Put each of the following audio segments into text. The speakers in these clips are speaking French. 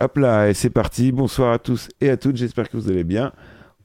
Hop là, et c'est parti. Bonsoir à tous et à toutes. J'espère que vous allez bien.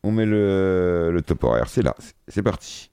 On met le, le top horaire. C'est là. C'est parti.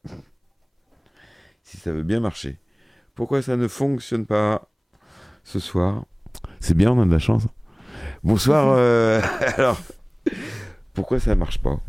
Si ça veut bien marcher. Pourquoi ça ne fonctionne pas ce soir? C'est bien, on a de la chance. Bonsoir. euh, alors, pourquoi ça marche pas?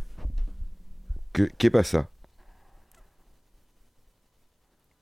Que Qu'est pas ça?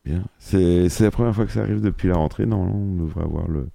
Bien. C'est la première fois que ça arrive depuis la rentrée. Normalement, on devrait avoir le,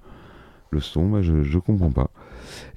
le son. Bah, je, je comprends pas.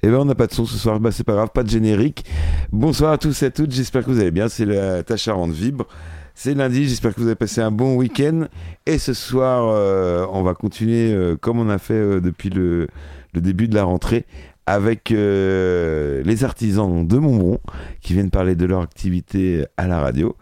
Eh ben, on n'a pas de son ce soir. Bah, c'est pas grave, pas de générique. Bonsoir à tous et à toutes. J'espère que vous allez bien. C'est la ta Charente vibre. C'est lundi. J'espère que vous avez passé un bon week-end. Et ce soir, euh, on va continuer euh, comme on a fait euh, depuis le, début de la rentrée avec les artisans de Montbron qui viennent parler de leur activité à la radio.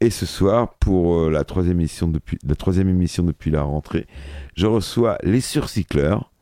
Et ce soir, pour la, troisième émission depuis, la troisième émission depuis la rentrée, je reçois les surcycleurs,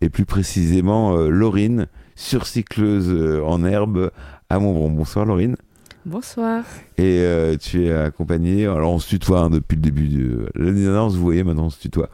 et plus précisément euh, Laurine, surcycleuse euh, en herbe à Montbron. Bonsoir Laurine. Bonsoir. Et euh, tu es accompagné, alors on se tutoie hein, depuis le début de l'année dernière, on se voyait, maintenant on se tutoie.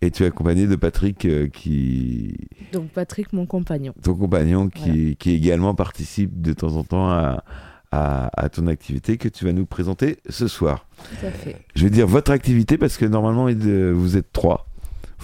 Et tu es accompagné de Patrick, euh, qui, Donc Patrick, mon compagnon. ton compagnon, qui, qui également participe de temps en temps à, à, à ton activité que tu vas nous présenter ce soir. Tout à fait. Je vais dire votre activité parce que normalement vous êtes trois.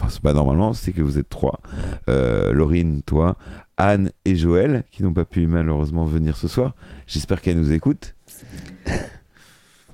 Enfin, c'est pas normalement, c'est que vous êtes trois. Euh, Laurine, toi, Anne et Joël, qui n'ont pas pu malheureusement venir ce soir. J'espère qu'elles nous écoutent.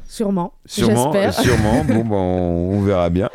Sûrement. Sûrement, J'espère. sûrement. bon, ben, on, on verra bien.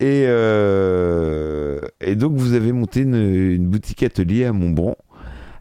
Et, euh, et donc, vous avez monté une, une boutique atelier à Montbron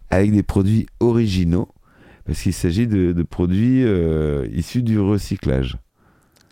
avec des produits originaux parce qu'il s'agit de, de produits euh, issus du recyclage.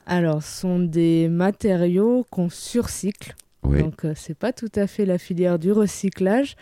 Alors, ce sont des matériaux qu'on surcycle. Oui. Donc, euh, c'est pas tout à fait la filière du recyclage.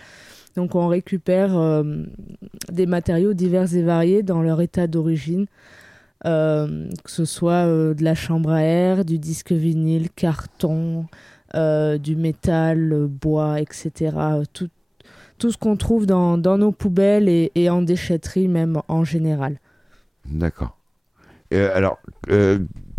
Donc, on récupère euh, des matériaux divers et variés dans leur état d'origine. Euh, que ce soit euh, de la chambre à air, du disque vinyle, carton, du métal, bois, etc. Tout, tout ce qu'on trouve dans, dans nos poubelles et, et en déchetterie même en général. D'accord. Alors,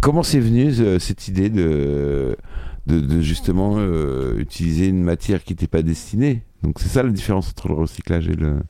comment c'est venu cette idée de, de, justement euh, utiliser une matière qui n'était pas destinée Donc, c'est ça la différence entre le recyclage et le.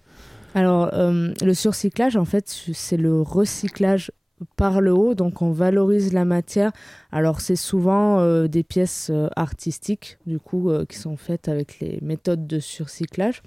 Alors, euh, le surcyclage, en fait, c'est le recyclage par le haut, donc on valorise la matière. Alors, c'est souvent euh, des pièces artistiques, du coup, qui sont faites avec les méthodes de surcyclage.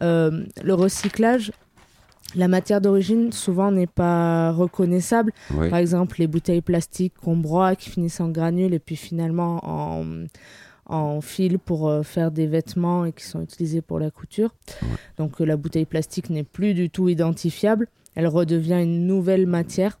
Le recyclage, la matière d'origine, souvent n'est pas reconnaissable. Par exemple, les bouteilles plastiques qu'on broie, qui finissent en granules et puis finalement en, en fil pour euh, faire des vêtements et qui sont utilisés pour la couture. Donc euh, la bouteille plastique n'est plus du tout identifiable. Elle redevient une nouvelle matière.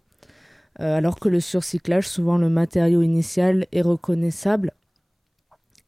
Euh, alors que le surcyclage, souvent le matériau initial est reconnaissable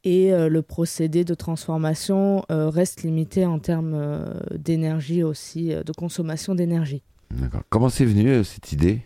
et euh, le procédé de transformation euh, reste limité en termes euh, d'énergie aussi, de consommation d'énergie. D'accord. Comment c'est venu cette idée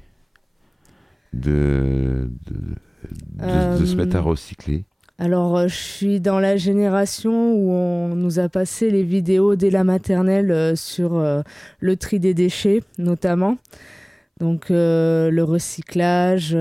de, de, de- de se mettre à recycler? Alors, je suis dans la génération où on nous a passé les vidéos dès la maternelle euh, sur euh, le tri des déchets, notamment. Donc, euh, le recyclage,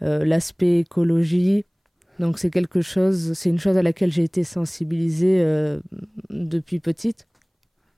l'aspect écologie. Donc, c'est quelque chose, c'est une chose à laquelle j'ai été sensibilisée euh, depuis petite.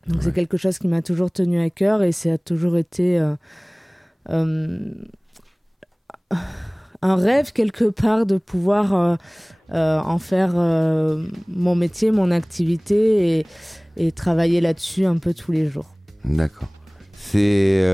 Donc, c'est quelque chose qui m'a toujours tenu à cœur et ça a toujours été euh, euh, un rêve quelque part de pouvoir en faire mon métier, mon activité et, et travailler là-dessus un peu tous les jours. D'accord. C'est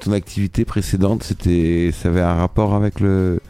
ton activité précédente, c'était, ça avait un rapport avec le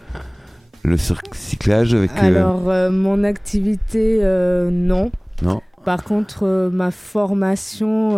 le recyclage, avec euh, Alors, euh, mon activité, euh, non. non Par contre, euh, ma formation,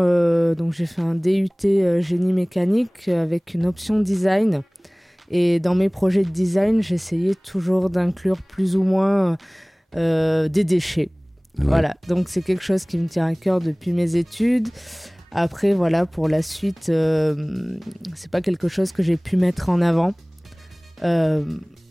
donc j'ai fait un DUT génie mécanique avec une option design. Et dans mes projets de design, j'essayais toujours d'inclure plus ou moins des déchets. Ouais. Voilà, donc c'est quelque chose qui me tient à cœur depuis mes études. Après, voilà, pour la suite, c'est pas quelque chose que j'ai pu mettre en avant.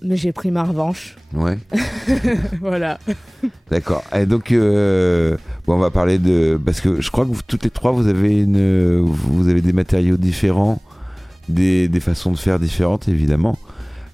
Mais j'ai pris ma revanche. Ouais. voilà. D'accord. Et donc, euh, bon, on va parler de parce que je crois que vous, toutes les trois, vous avez une, vous avez des matériaux différents, des, des façons de faire différentes, évidemment.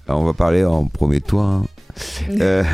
Alors, on va parler en premier de toi. hein. Euh,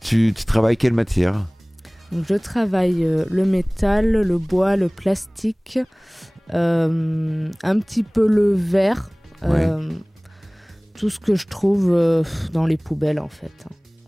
tu, tu travailles quelle matière? Donc, je travaille euh, le métal, le bois, le plastique, un petit peu le verre, tout ce que je trouve euh, dans les poubelles en fait.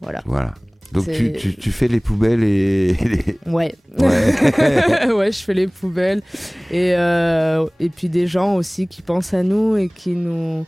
Voilà. Voilà. Donc tu, tu- tu fais les poubelles et les... Ouais. Ouais. ouais, je fais les poubelles. Et, euh, et puis des gens aussi qui pensent à nous et qui nous,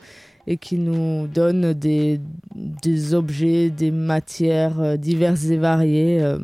et qui nous donnent des, des objets, des matières euh, diverses et variées. euh,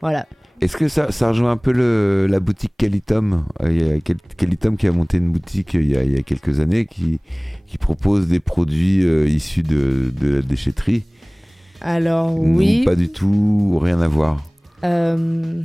voilà. Est-ce que ça, ça rejoint un peu le, la boutique Calitom Euh, Il y a Cal- Calitom qui a monté une boutique euh, il y a, il y a quelques années qui, qui propose des produits euh, issus de, de la déchetterie. Alors Non, oui. pas du tout, rien à voir. euh,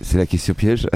C'est la question piège.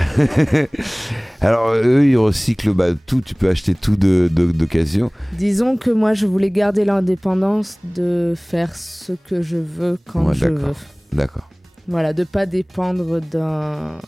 Alors eux, ils recyclent bah, tout, tu peux acheter tout de- de- d'occasion. disons que moi, je voulais garder l'indépendance de faire ce que je veux quand Ouais, je veux. D'accord. Voilà, de pas dépendre d'un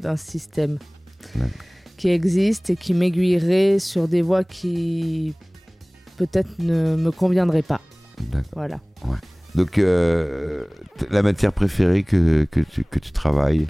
d'un système Ouais. qui existe et qui m'aiguillerait sur des voies qui peut-être ne me conviendraient pas. Voilà. Donc euh, la matière préférée que, que, tu, que tu travailles,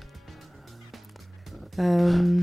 Euh,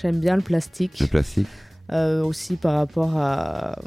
J'aime bien le plastique, le plastique euh, aussi par rapport à,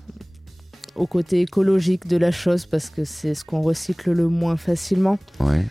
au côté écologique de la chose, parce que c'est ce qu'on recycle le moins facilement. Ouais.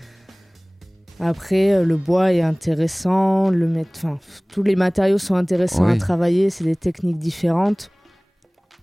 Après, euh, le bois est intéressant, le enfin, tous les matériaux sont intéressants à travailler, c'est des techniques différentes.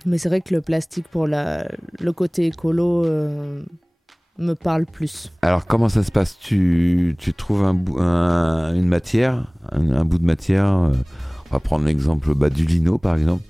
Mais c'est vrai que le plastique, pour la... le côté écolo, euh, me parle plus. Alors comment ça se passe? Tu, tu trouves un, bout- un- une matière, un, un bout de matière, euh, on va prendre l'exemple bah, du lino par exemple,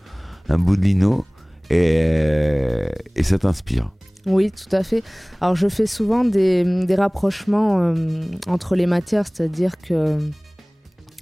un bout de lino et, et ça t'inspire? Oui, tout à fait. Alors, je fais souvent des, des rapprochements euh, entre les matières, c'est-à-dire que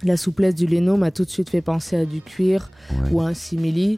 la souplesse du lino m'a tout de suite fait penser à du cuir Ouais. ou à un simili.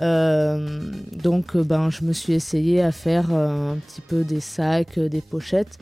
Euh, donc, ben, je me suis essayé à faire euh, un petit peu des sacs, des pochettes,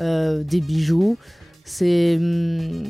des bijoux. C'est hum,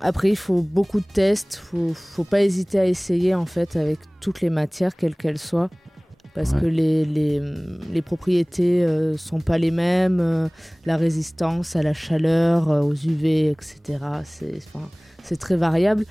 après, il faut beaucoup de tests. Faut, faut pas hésiter à essayer en fait avec toutes les matières, quelles qu'elles soient, parce Ouais. que les, les, les propriétés euh, sont pas les mêmes. euh, la résistance à la chaleur, euh, aux UV, etc. C'est très variable.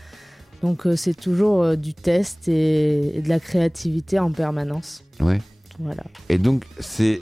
Donc euh, c'est toujours du test et, et de la créativité en permanence. Ouais. Voilà. Et donc c'est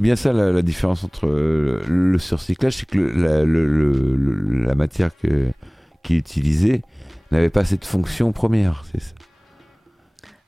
bien ça la, la différence entre le, le surcyclage, c'est que le- la, le- la matière que, qui est utilisée n'avait pas cette fonction première, c'est ça,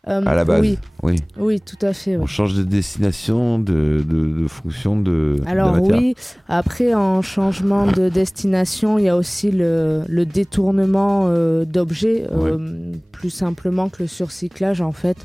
Euh, à la base. Oui, oui. oui, tout à fait. ouais. On change de destination, de, de, de fonction de, Alors oui, après en changement de destination, il y a aussi le, le détournement euh, d'objets, euh, plus simplement que le surcyclage en fait,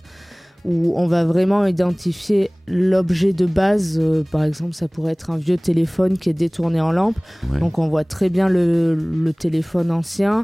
où on va vraiment identifier l'objet de base. euh, par exemple, ça pourrait être un vieux téléphone qui est détourné en lampe. Ouais. Donc on voit très bien le, le téléphone ancien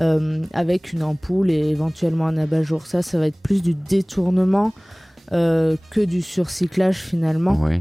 euh, avec une ampoule et éventuellement un abat-jour. Ça, ça va être plus du détournement euh, que du surcyclage finalement. Ouais.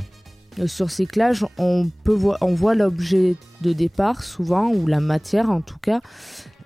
Le surcyclage, on, peut on voit l'objet de départ souvent, ou la matière en tout cas,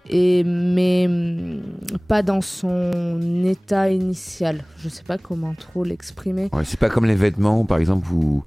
et, mais hum, pas dans son état initial. Je sais pas comment trop l'exprimer. Ouais, c'est pas comme les vêtements, par exemple, où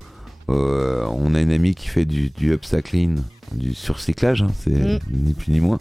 euh, on a une amie qui fait du, du upcycling, du surcyclage, hein, c'est Mm. ni plus ni moins,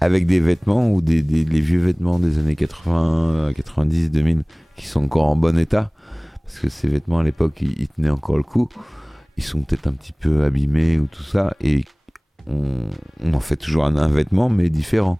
avec des vêtements ou des, des- les vieux vêtements des années 80, 90, 2000, qui sont encore en bon état, parce que ces vêtements à l'époque, ils, ils tenaient encore le coup. Ils sont peut-être un petit peu abîmés ou tout ça, et on, on en fait toujours un, un vêtement, mais différent.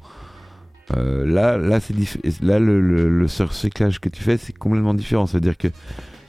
Euh, là, là, c'est là le, le, le surcyclage que tu fais, c'est complètement différent. C'est-à-dire que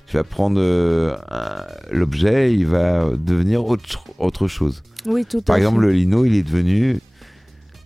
tu vas prendre euh, l'objet, il va devenir autre, autre chose. Oui, tout Par à exemple, fait. le lino, il est devenu,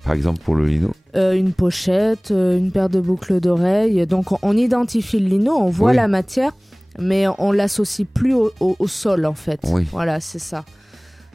par exemple pour le lino, Euh, une pochette, une paire de boucles d'oreilles. Donc on, on identifie le lino, on voit Oui. la matière, mais on l'associe plus au, au- au sol en fait. Oui. Voilà, c'est ça.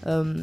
Euh,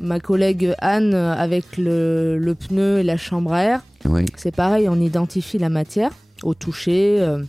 ma collègue Anne, avec le, le pneu et la chambre à air, oui, c'est pareil, on identifie la matière au toucher, euh,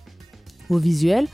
au visuel.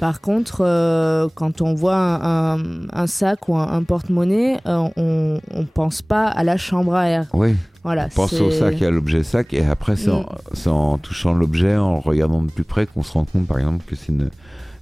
Par contre, euh, quand on voit un, un- un sac ou un, un porte-monnaie, euh, on ne pense pas à la chambre à air. oui. Voilà, On pense au sac et à l'objet sac, et après, c'est en, Mm. c'est en touchant l'objet, en regardant de plus près, qu'on se rend compte, par exemple, que c'est une,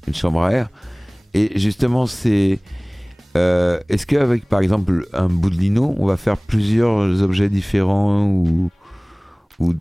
une chambre à air. Et justement, c'est Euh, Est-ce qu'avec par exemple un bout de lino, on va faire plusieurs objets différents ou, ou...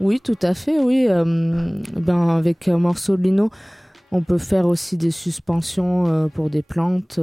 Oui, tout à fait, oui. Euh, ben, avec un morceau de lino, on peut faire aussi des suspensions euh, pour des plantes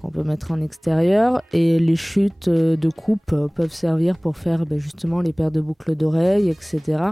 qu'on peut mettre en extérieur. Et les chutes de coupe peuvent servir pour faire ben, justement les paires de boucles d'oreilles, etc.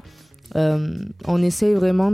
On essaye vraiment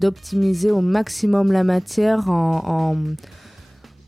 d'optimiser au maximum la matière en,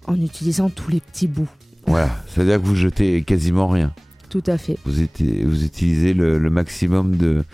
en utilisant tous les petits bouts. Voilà, c'est-à-dire que vous jetez quasiment rien. Tout à fait. Vous, utilisez le, le maximum de,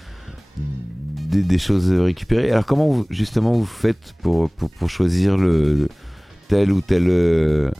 des, des choses récupérées. Alors comment vous, justement vous faites pour, pour, pour choisir le, tel ou tel euh,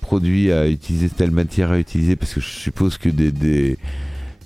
produit à utiliser, telle matière à utiliser? Parce que je suppose que des, des,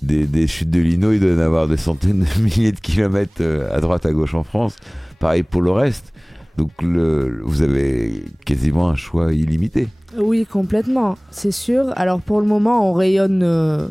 des, des chutes de lino, il doit y en avoir des centaines de milliers de kilomètres euh, à droite, à gauche en France. Pareil pour le reste. Donc le, vous avez quasiment un choix illimité. Oui, complètement, c'est sûr. Alors pour le moment, on rayonne euh,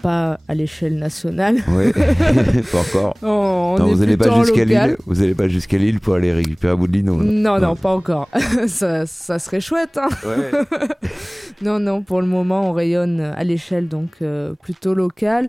pas à l'échelle nationale. Ouais, pas encore. On, on Non, est vous n'allez pas jusqu'à. Lille. Vous n'allez pas jusqu'à Lille pour aller récupérer un bout de lino. là. Non, non, Non. pas encore. ça, ça serait chouette. hein. Ouais. Non, non, pour le moment, on rayonne à l'échelle donc euh, plutôt locale,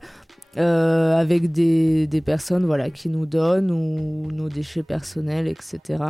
euh, avec des, des personnes voilà, qui nous donnent ou nos déchets personnels, etc.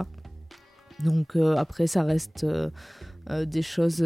Donc euh, après, ça reste euh, des choses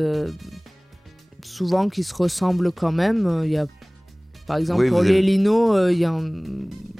souvent qui se ressemblent quand même. Il y a, par exemple, Oui, pour les avez- linos, il y a un-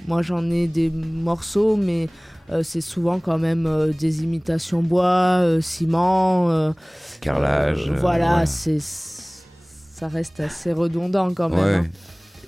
moi j'en ai des morceaux, mais c'est souvent quand même des imitations bois, ciment. Carrelage. voilà, ouais. c'est ça reste assez redondant quand même. Ouais, hein.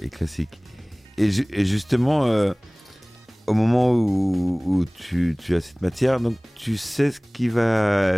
et classique. Et, ju- et justement, euh, au moment où, tu, as cette matière, donc tu sais ce qui va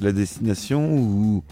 la destination ou,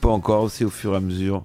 pas encore, c'est au fur et à mesure?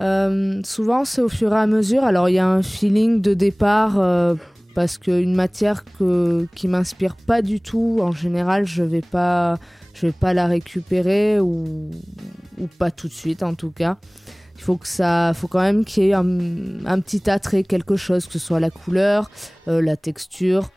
Euh, souvent, c'est au fur et à mesure. Alors, il y a un feeling de départ euh, parce qu'une matière que, qui m'inspire pas du tout, en général, je vais pas, je vais pas la récupérer ou pas tout de suite, en tout cas. Il faut que ça, faut quand même qu'il y ait un, un petit attrait, quelque chose, que ce soit la couleur, euh, la texture,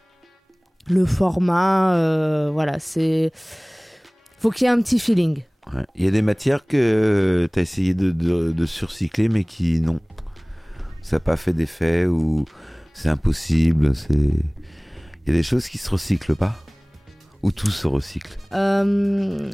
le format. euh, voilà, c'est, faut qu'il y ait un petit feeling. Ouais. Il y a des matières que tu as essayé de, de, de surcycler, mais qui non. Ça n'a pas fait d'effet ou c'est impossible. C'est... Il y a des choses qui se recyclent pas. Ou tout se recycle? Euh,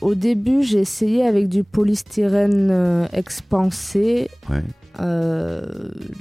au début, j'ai essayé avec du polystyrène euh, expansé. Ouais. Euh,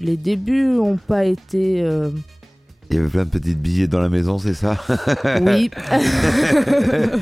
les débuts n'ont pas été. euh, Il y avait plein de petites billets dans la maison, c'est ça? Oui.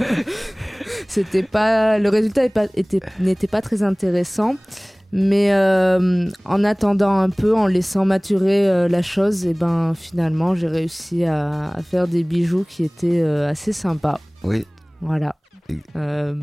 C'était pas. Le résultat pas- n'était pas très intéressant. Mais euh, en attendant un peu, en laissant maturer la chose, et ben finalement j'ai réussi à, à faire des bijoux qui étaient assez sympas. Oui. Voilà. Euh,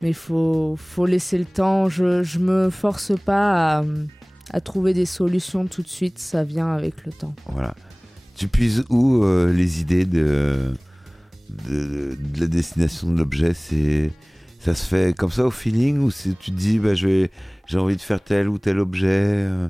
mais il faut, faut laisser le temps. Je, je me force pas à, à trouver des solutions tout de suite. Ça vient avec le temps. Voilà. Tu puises où euh, les idées de, de, de la destination de l'objet? C'est ça se fait comme ça au feeling ou tu te dis bah je vais j'ai envie de faire tel ou tel objet euh,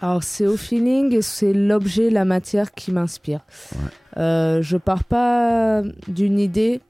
Alors c'est au feeling et c'est l'objet, la matière qui m'inspire. Ouais. Euh, je pars pas d'une idée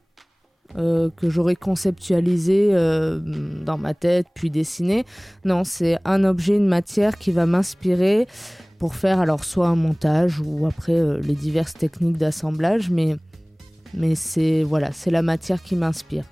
euh, que j'aurais conceptualisée euh, dans ma tête puis dessinée. Non, c'est un objet, une matière qui va m'inspirer pour faire alors soit un montage ou après euh, les diverses techniques d'assemblage, mais mais c'est voilà, c'est la matière qui m'inspire.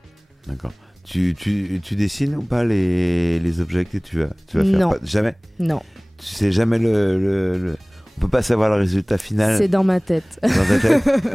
D'accord. Tu, tu, tu dessines ou pas les, les objets que tu vas, tu vas Non. faire Pas- Jamais Non, Tu sais jamais le, le, le- On peut pas savoir le résultat final c'est dans ma tête. dans ta tête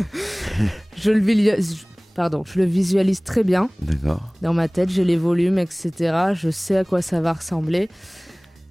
je le visualise, pardon, je le visualise très bien. D'accord. Dans ma tête, j'ai les volumes, etc. Je sais à quoi ça va ressembler.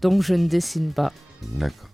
Donc je ne dessine pas. D'accord.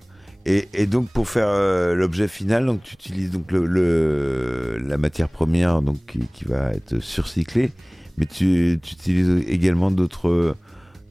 Et, et donc pour faire euh, l'objet final, donc tu utilises donc le, le- la matière première donc qui, qui va être surcyclée, mais tu, tu utilises également d'autres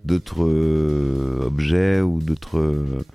d'autres euh, objets ou d'autres euh,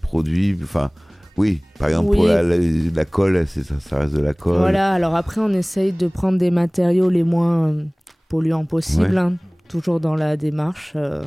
produits. Enfin, oui, par exemple pour la, la- la colle, c'est ça, ça reste de la colle. Voilà, alors après, on essaye de prendre des matériaux les moins euh, polluants possibles, Ouais. hein, toujours dans la démarche, euh,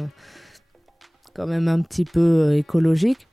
quand même un petit peu euh, écologique.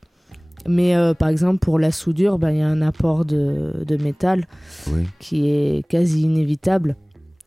Mais par exemple, pour la soudure, ben, il y a un apport de, de métal Oui. qui est quasi inévitable.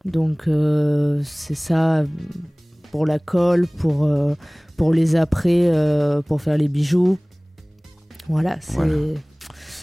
Donc c'est ça pour la colle, pour, pour les après, euh, pour faire les bijoux. Voilà, c'est... Voilà.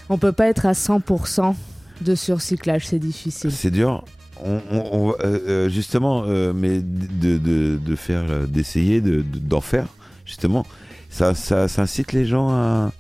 On peut pas être à 100% de surcyclage, c'est difficile. C'est dur. On, on- on va- euh, euh, justement, euh, mais de, de, de faire, d'essayer de- de- d'en faire, justement, ça, ça, ça incite les gens à,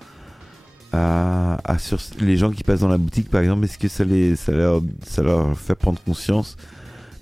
à, à sur, les gens qui passent dans la boutique, par exemple, est-ce que ça, les, ça, leur, ça leur fait prendre conscience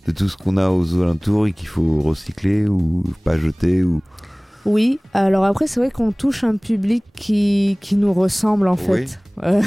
de tout ce qu'on a aux alentours et qu'il faut recycler ou pas jeter ou Oui, alors après, c'est vrai qu'on touche un public qui, qui nous ressemble en Oui. fait. Euh,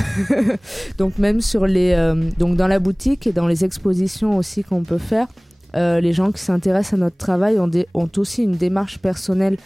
donc, même sur les. euh, donc, dans la boutique et dans les expositions aussi qu'on peut faire, euh, les gens qui s'intéressent à notre travail ont, des- ont aussi une démarche personnelle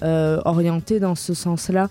orientée dans ce sens-là.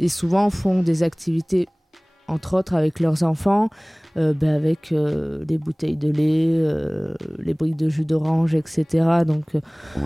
Et souvent font des activités, entre autres avec leurs enfants, euh, ben, avec euh, les bouteilles de lait, euh, les briques de jus d'orange, etc. Donc. Ouais.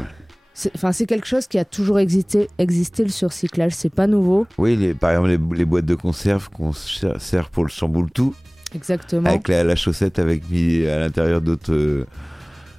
C'est- Enfin, c'est quelque chose qui a toujours existé, existé le surcyclage, c'est pas nouveau. Oui, les, par exemple, les, les boîtes de conserve qu'on ser- sert pour le chamboule tout, Exactement. avec la, la chaussette avec mis à l'intérieur d'autres. euh,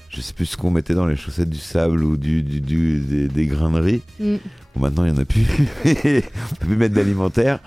je sais plus ce qu'on mettait dans les chaussettes du sable ou du, du- du- des, des grains de riz. Mm. Bon, maintenant, il n'y en a plus. On peut plus mettre d'alimentaire.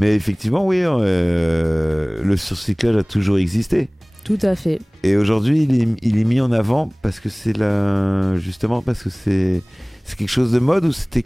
Mais effectivement, oui, euh, le surcyclage a toujours existé. Tout à fait. Et aujourd'hui, il est, il est mis en avant parce que c'est la. Justement, parce que c'est. C'est quelque chose de mode ou c'était.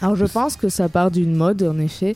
Alors je pense que ça part d'une mode, en effet.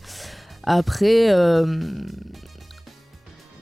Après, euh,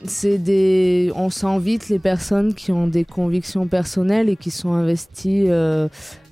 c'est des, on sent vite les personnes qui ont des convictions personnelles et qui sont investies euh,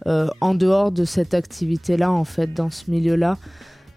euh, en dehors de cette activité-là, en fait, dans ce milieu-là.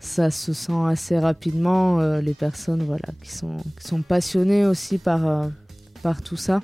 Ça se sent assez rapidement, euh, les personnes voilà, qui, sont, qui sont passionnées aussi par, euh, par tout ça.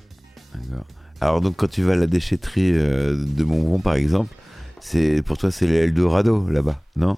D'accord. Alors, donc, quand tu vas à la déchetterie euh, de Montbron, par exemple, c'est pour toi, c'est l'Eldorado là-bas, non?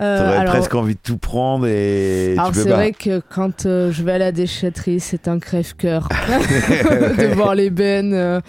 Euh, T'aurais alors- presque envie de tout prendre et Alors c'est vrai que quand euh, je vais à la déchetterie, c'est un crève-cœur de voir les bennes euh,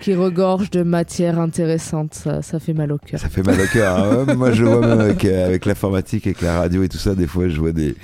qui regorgent de matière intéressante. Ça, ça fait mal au cœur. Ça fait mal au cœur. hein. Moi, je vois même avec, avec l'informatique, avec la radio et tout ça, des fois, je vois des,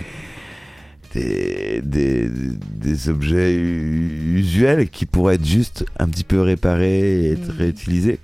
des, des, des objets usuels qui pourraient être juste un petit peu réparés et être Mhm. réutilisés.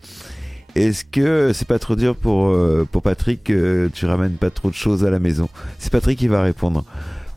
Est-ce que c'est pas trop dur pour, euh, pour Patrick que tu ramènes pas trop de choses à la maison? C'est Patrick qui va répondre.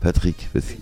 Patrick, parce que-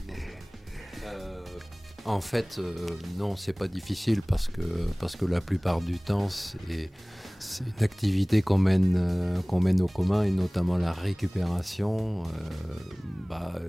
Euh, en fait, euh, non, c'est pas difficile parce que, parce que la plupart du temps, c'est c'est une activité qu'on mène, euh, qu'on mène au commun et notamment la récupération. euh, bah, euh,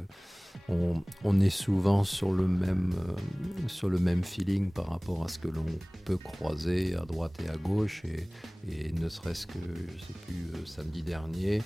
on, est souvent sur le, même, euh, sur le même feeling par rapport à ce que l'on peut croiser à droite et à gauche. Et, et ne serait-ce que, je sais plus, euh, samedi dernier,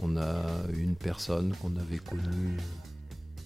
on a une personne qu'on avait connue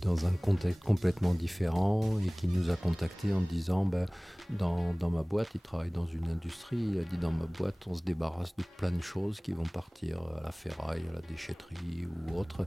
dans un contexte complètement différent et qui nous a contacté en disant ben, dans, dans ma boîte, il travaille dans une industrie, il a dit dans ma boîte, on se débarrasse de plein de choses qui vont partir à la ferraille, à la déchetterie ou autre,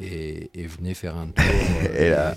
et, et venez faire un tour. Et là-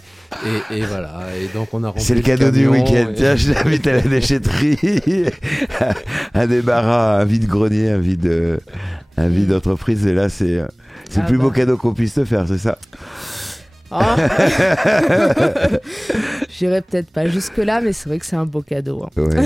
et, et voilà, et donc on a c'est le cadeau du week-end. Tiens, je l'invite à la déchetterie. un débarras, un vide-grenier, un vide, euh, un vide d'entreprise. Et là, c'est euh, c'est Ah le plus beau bah. cadeau qu'on puisse te faire, c'est ça? Ah J'irai peut-être pas jusque-là, mais c'est vrai que c'est un beau cadeau. hein. Ouais.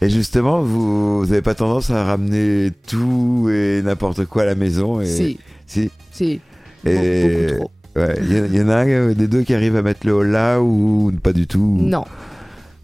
et justement, vous n'avez pas tendance à ramener tout et n'importe quoi à la maison et... Si, Si. si. Et- Beaucoup trop. Ouais. Il y, en- il y en a un des deux qui arrive à mettre le haut là ou pas du tout? Non.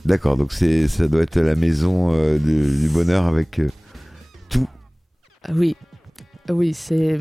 D'accord, donc ça doit être la maison euh, du, du bonheur avec euh, Oui. Oui, c'est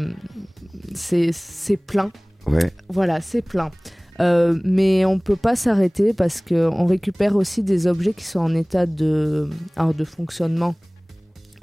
c'est c'est plein. Ouais Voilà, c'est plein. Euh, mais on peut pas s'arrêter parce qu'on récupère aussi des objets qui sont en état de, alors de fonctionnement,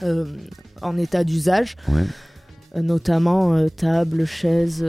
euh, en état d'usage, ouais euh, notamment tables, chaises,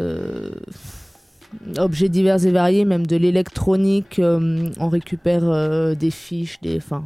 objets divers et variés, même de l'électronique. on récupère des fiches, des, enfin,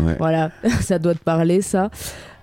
ouais. voilà, ça doit te parler ça.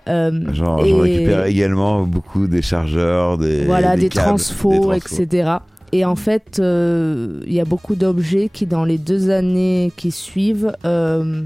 Euh, et- j'en récupère également beaucoup des chargeurs, des voilà, des, câbles, transfos, des transfos. etc. Et en fait, euh, il y a beaucoup d'objets qui, dans les deux années qui suivent, euh,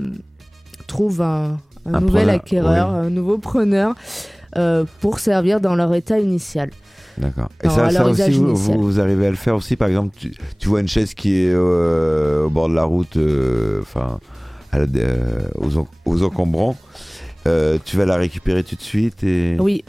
trouvent un, un Un nouvel preneur, acquéreur, un nouveau preneur euh, pour servir dans leur état initial. D'accord. Et ça, aussi, vous, arrivez à le faire aussi Par exemple, tu, tu vois une chaise qui est au bord de la route, enfin, aux, encombrants. tu vas la récupérer tout de suite et. Oui,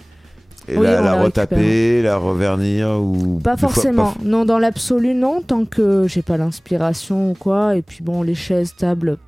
et la, retaper, la revernir ou Pas forcément. Non, dans l'absolu, non, tant que j'ai pas l'inspiration ou quoi. Et puis bon, les chaises, tables,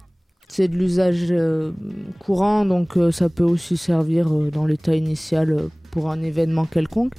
c'est de l'usage euh, courant, donc euh, ça peut aussi servir euh, dans l'état initial pour un événement quelconque.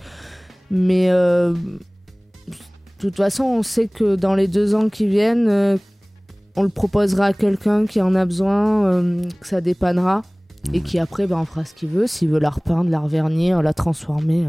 Mais de toute façon, on sait que dans les deux ans qui viennent, on le proposera à quelqu'un qui en a besoin, que ça dépannera et qui après ben, on fera ce qu'il veut. S'il veut la repeindre, la revernir, la transformer,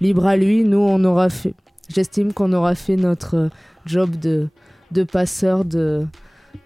libre à lui. Nous, on aura fait, j'estime qu'on aura fait notre euh, job de, de passeur de,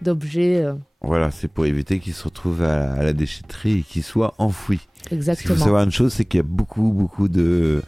d'objets. Euh. Voilà, c'est pour éviter qu'il se retrouve à, la déchetterie et qu'il soit enfoui. Exactement. Il faut savoir une chose, c'est qu'il y a beaucoup, beaucoup de,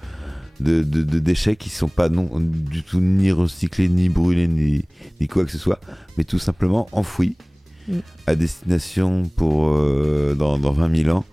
de, de, déchets qui ne sont pas non, du tout ni recyclés, ni brûlés, ni, ni quoi que ce soit, mais tout simplement enfouis à destination pour euh, dans, dans, 20 000 ans,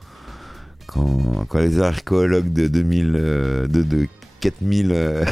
quand, quand les archéologues de 2000, euh, de, de 4000 euh,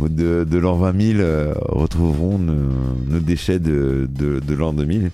de, de l'an 20 000 retrouveront nos, déchets de, de, de l'an 2000.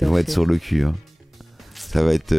Ils vont être sur le cul. Hein. Ça va être.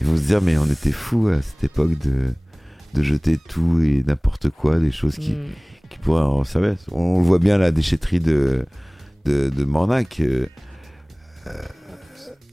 ils vont se dire, mais on était fous à cette époque de, de jeter tout et n'importe quoi, des choses qui, mm. qui pourraient en servir. On, le voit bien la déchetterie de, de, de Mornac. Euh,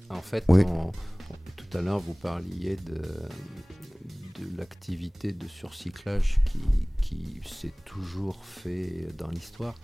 en fait, tout à l'heure, vous parliez de, de l'activité de surcyclage qui, qui s'est toujours fait dans l'histoire.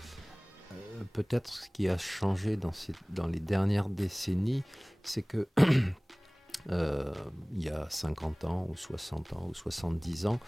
Euh, peut-être ce qui a changé dans, ces, dans les dernières décennies, c'est que euh, il y a 50 ans ou 60 ans ou 70 ans,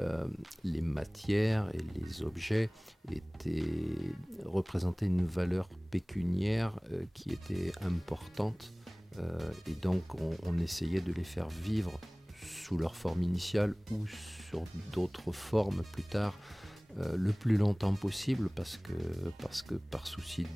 euh, les matières et les objets étaient, représentaient une valeur pécuniaire euh, qui était importante et donc on, essayait de les faire vivre sous leur forme initiale ou sur d'autres formes plus tard euh, le plus longtemps possible parce que, parce que par souci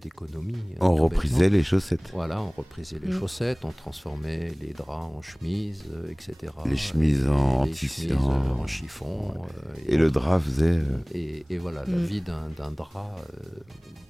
d'économie. On reprisait les chaussettes. Voilà, on reprisait les mm. chaussettes, on transformait les draps en chemises, euh, etc. Les chemises en, les en... chiffon. Euh, et, le drap faisait. Et, voilà, la mm. vie d'un drap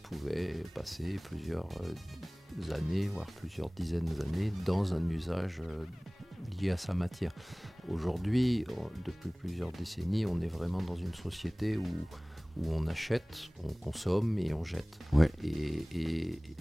pouvait passer plusieurs années, voire plusieurs dizaines d'années dans un usage lié à sa matière. Aujourd'hui, depuis plusieurs décennies, on est vraiment dans une société où, où on achète, on consomme et on jette. Et,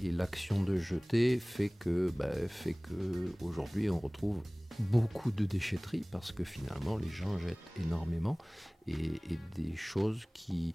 et, l'action de jeter fait que, bah, fait que aujourd'hui, on retrouve beaucoup de déchetterie parce que finalement, les gens jettent énormément et, des choses qui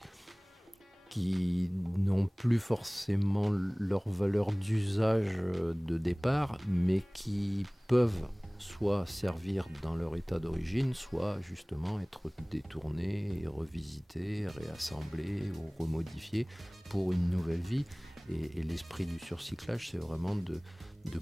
qui n'ont plus forcément leur valeur d'usage de départ, mais qui peuvent soit servir dans leur état d'origine, soit justement être détournés et revisités, réassemblés ou remodifiés pour une nouvelle vie. Et, l'esprit du surcyclage, c'est vraiment de,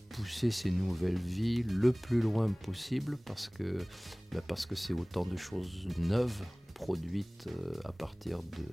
pousser ces nouvelles vies le plus loin possible parce que bah, c'est autant de choses neuves produites euh, à partir de,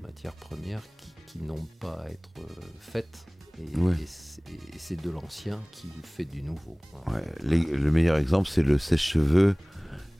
matières premières qui, qui n'ont pas à être euh, faites et, c'est de l'ancien qui fait du nouveau. le meilleur exemple, c'est le sèche-cheveux.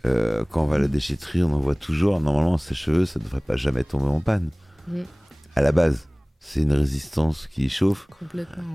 Euh, quand on va à la déchetterie, on en voit toujours. Normalement, un sèche-cheveux, ça ne devrait pas jamais tomber en panne. Mm. À la base, c'est une résistance qui chauffe.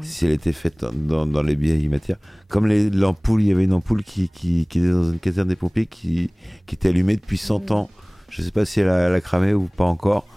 Si elle était faite dans, les vieilles matières. Comme l'ampoule, il y avait une ampoule qui, était dans une caserne des pompiers qui, était allumée depuis 100 mm. ans. Je ne sais pas si elle a, cramé ou pas encore,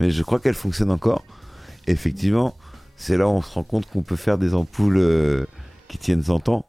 mais je crois qu'elle fonctionne encore. effectivement, c'est là où on se rend compte qu'on peut faire des ampoules euh, qui tiennent 100 ans.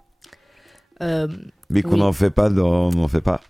Euh, mais qu'on n'en fait pas, on n'en fait pas.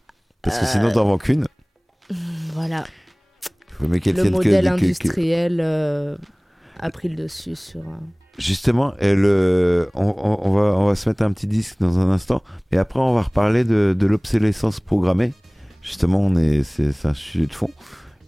Parce que sinon, t'en vends qu'une. Voilà. Mais le modèle industriel euh, a pris le dessus sur. Justement, elle, on, va, on va se mettre un petit disque dans un instant, et après on va reparler de, de l'obsolescence programmée. Justement, on est, c'est, un sujet de fond,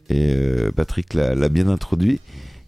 et Patrick l'a bien introduit.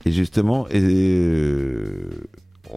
Et justement, et, euh,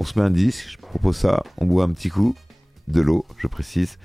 on se met un disque, je propose ça, on boit un petit coup, de l'eau, je précise.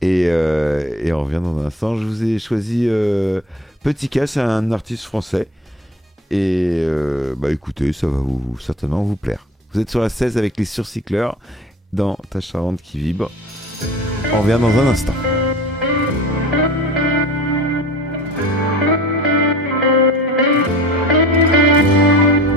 Et, euh, on revient dans un instant. Je vous ai choisi euh, Petit Cas, c'est un artiste français. Et bah écoutez, ça va vous, certainement vous plaire. Vous êtes sur la 16 avec les surcycleurs dans Ta Charente qui vibre. On revient dans un instant.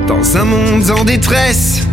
Dans un monde en détresse,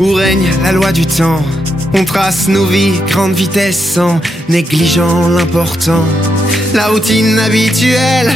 où règne la loi du temps. On trace nos vies grande vitesse en négligeant l'important. La routine habituelle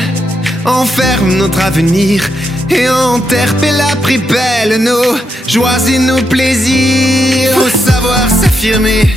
enferme notre avenir et enterre la pripelle nos joies et nos plaisirs. Faut savoir s'affirmer,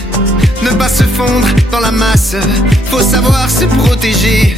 ne pas se fondre dans la masse. Faut savoir se protéger,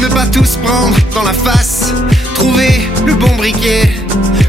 ne pas tous prendre dans la face. Trouver le bon briquet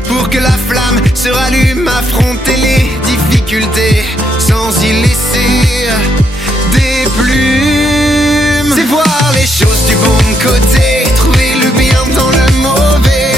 pour que la flamme se rallume, affronter les difficultés sans y laisser des plumes. C'est voir les choses du bon côté, trouver le bien dans le mauvais,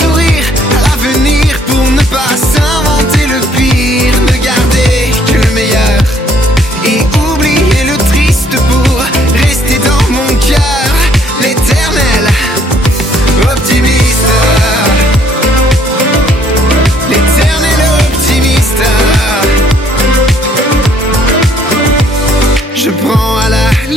sourire à l'avenir pour ne pas s'inventer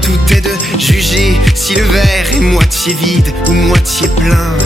tout est de juger si le verre est moitié vide ou moitié plein.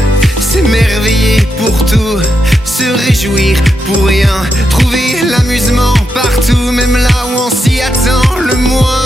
S'émerveiller pour tout, se réjouir pour rien, trouver l'amusement partout, même là où on s'y attend le moins.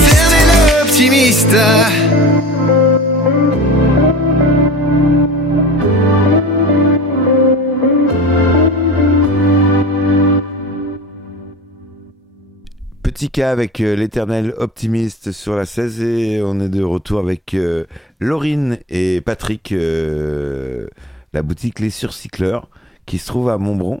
Euh, l'éternel optimiste sur la 16 et on est de retour avec euh, Laurine et Patrick, euh, la boutique Les Surcycleurs qui se trouve à Montbron.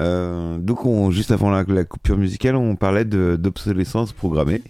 Euh, donc on, juste avant la, coupure musicale, on parlait d'obsolescence programmée.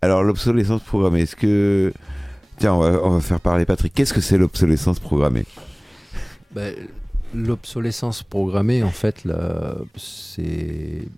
Alors l'obsolescence programmée, est-ce que... Tiens, on va, faire parler Patrick. Qu'est-ce que c'est l'obsolescence programmée? Ben, L'obsolescence programmée, en fait, c'est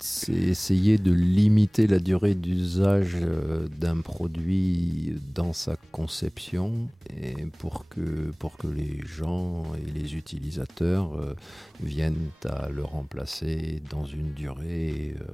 c'est essayer de limiter la durée d'usage euh, d'un produit dans sa conception et pour que, pour que les gens et les utilisateurs euh, viennent à le remplacer dans une durée euh,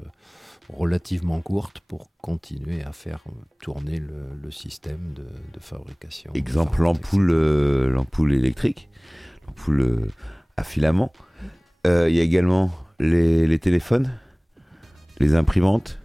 relativement courte pour continuer à faire tourner le, le système de, de fabrication. Exemple, l'ampoule l'ampoule électrique, l'ampoule à filament. Euh, Il y a également les, les téléphones, les imprimantes.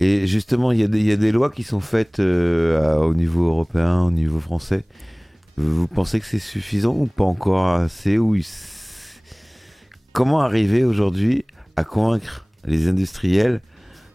Et justement, il y, a des- il y a des lois qui sont faites euh, à- au niveau européen, au niveau français. Vous pensez que c'est suffisant ou pas encore assez ou il Comment arriver aujourd'hui à convaincre les industriels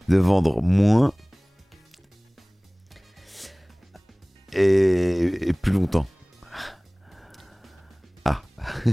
de vendre moins et, et plus longtemps? Ah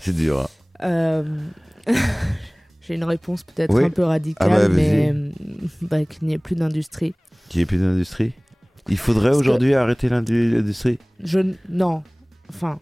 C'est dur. hein. Euh, J'ai une réponse peut-être Oui. un peu radicale, Ah bah, mais euh, bah, qu'il n'y ait plus d'industrie. Qu'il n'y ait plus d'industrie? Il faudrait que- aujourd'hui arrêter l'indu- l'industrie? Je non, enfin,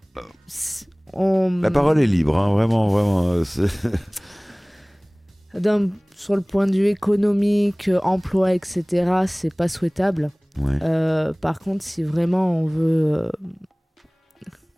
on. La parole est libre, hein, vraiment, vraiment. euh, sur le point de vue économique, euh, emploi, etc., c'est pas souhaitable. Ouais. Euh, par contre, si vraiment on veut euh,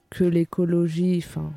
que l'écologie, enfin,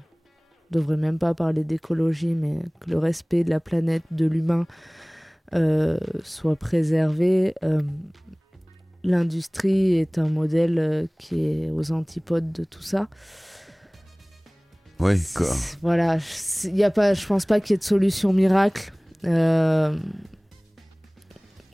on devrait même pas parler d'écologie, mais que le respect de la planète, de l'humain, euh, soit préservé. Euh, L'industrie est un modèle euh, qui est aux antipodes de tout ça. Oui, quoi. Voilà, je- y a pas, je pense pas qu'il y ait de solution miracle. Euh,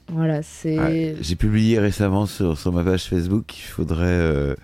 voilà, c'est. Ouais, J'ai publié récemment sur, sur ma page Facebook qu'il faudrait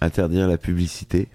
interdire la publicité.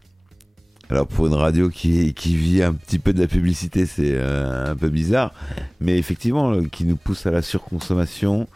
Alors pour une radio qui, qui vit un petit peu de la publicité, c'est euh, un peu bizarre, mais effectivement, qui nous pousse à la surconsommation,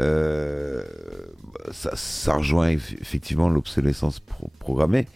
euh, ça, rejoint eff- effectivement l'obsolescence pro- programmée.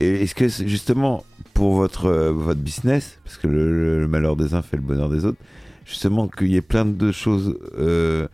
Et est-ce que justement pour votre, votre business, parce que le, malheur des uns fait le bonheur des autres, justement qu'il y ait plein de choses euh,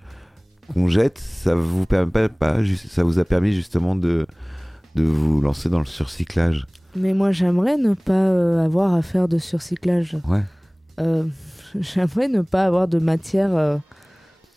qu'on jette, ça vous permet pas, ça vous a permis justement de, de vous lancer dans le surcyclage? Mais moi, j'aimerais ne pas euh, avoir à faire de surcyclage. Ouais. Euh, j'aimerais ne pas avoir de matière euh,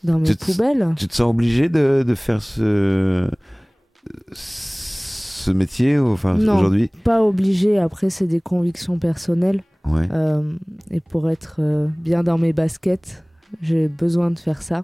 dans mes Tu poubelles. Tu te sens obligé de, de faire ce, ce métier enfin, aujourd'hui? Pas obligé, après, c'est des convictions personnelles. Ouais. Et pour être bien dans mes baskets, j'ai besoin de faire ça.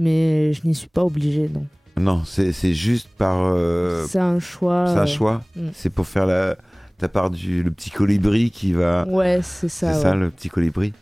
Mais je n'y suis pas obligée, non. Non, c'est juste par. euh, c'est un choix. c'est un euh, choix. mm. C'est pour faire la, ta part du le petit colibri qui va. Ouais, c'est ça. c'est ça, le petit colibri.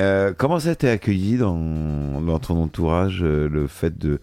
Euh, comment ça t'est accueilli dans, dans ton entourage, le fait de,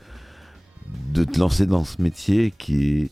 de te lancer dans ce métier qui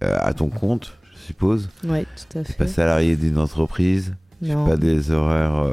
est à ton compte, je suppose? Ouais, tout à fait. pas salarié d'une entreprise, non, pas des horaires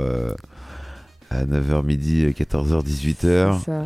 à 9h midi, 14h, 18h. c'est ça.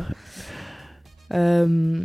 Euh,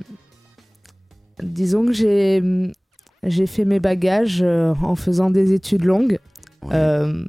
disons que j'ai j'ai fait mes bagages euh, en faisant des études longues Ouais. euh,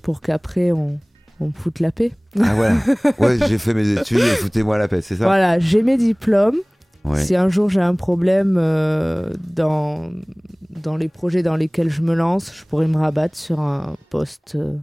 pour qu'après on, on me foute la paix. Ah voilà, ouais, j'ai fait mes études et foutez-moi la paix, c'est ça? Voilà, j'ai mes diplômes. Ouais. Si un jour j'ai un problème euh, dans, dans les projets dans lesquels je me lance, je pourrais me rabattre sur un poste euh,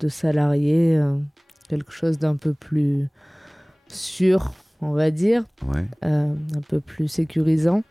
de salarié, euh, quelque chose d'un peu plus sûr, on va dire, Ouais. euh, un peu plus sécurisant.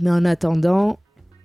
Mais en attendant,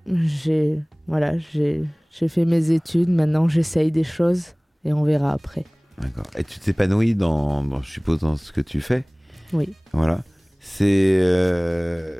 j'ai voilà, j'ai fait mes études, maintenant j'essaye des choses et on verra après. D'accord. Et tu t'épanouis dans, dans, je suppose, dans ce que tu fais? Oui. Voilà. C'est. euh,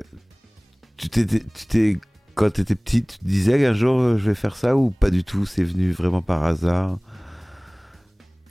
Tu t'es, tu t'es, quand tu étais petite, tu te disais qu'un jour je vais faire ça ou pas du tout? C'est venu vraiment par hasard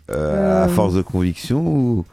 Euh, À force de conviction ou.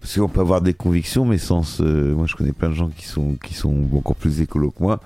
Parce qu'on peut avoir des convictions, mais sans se... Moi, je connais plein de gens qui sont, qui sont encore plus écolos que moi,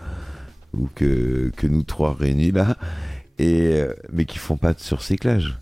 ou que, que nous trois réunis là, et, euh, mais qui font pas de surcyclage.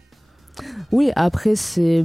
Oui, après c'est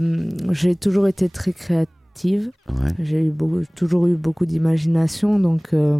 j'ai toujours été très créative. Ouais. J'ai eu beaucoup, toujours eu beaucoup d'imagination, donc euh,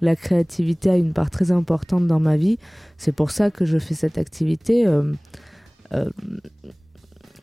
la créativité a une part très importante dans ma vie. C'est pour ça que je fais cette activité. euh, euh,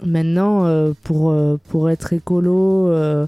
maintenant, euh, pour, euh, pour être écolo euh,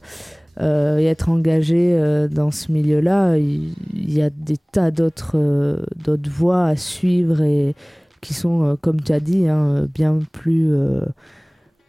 et être engagé dans ce milieu-là, il y, a des tas d'autres d'autres voies à suivre et qui sont, comme tu as dit, hein, bien plus...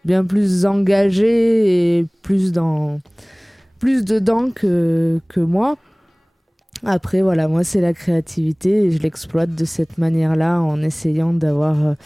bien plus engagé et plus dans plus dedans que, que moi. Après, voilà, moi, c'est la créativité et je l'exploite de cette manière-là en essayant d'avoir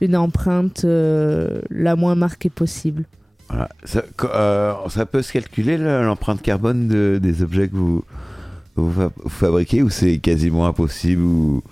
une empreinte euh, la moins marquée possible. Voilà. Ça, euh, ça peut se calculer l'empreinte carbone de- des objets que vous, vous, fa- vous fabriquez ou c'est quasiment impossible ou...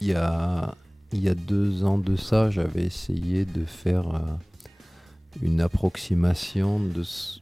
Il y a, il y a deux ans de ça, j'avais essayé de faire euh, une approximation de ce-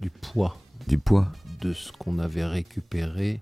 du poids du poids de ce qu'on avait récupéré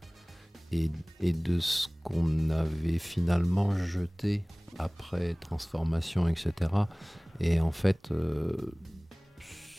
et, et de ce qu'on avait finalement jeté après transformation, etc. Et en fait, euh,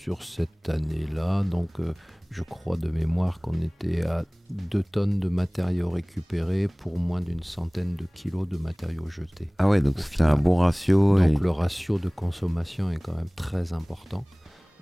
sur cette année-là, donc euh, je crois de mémoire qu'on était à 2 tonnes de matériaux récupérés pour moins d'une centaine de kilos de matériaux jetés. Ah ouais, donc c'est un bon ratio. Donc et- le ratio de consommation est quand même très important.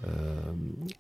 Euh,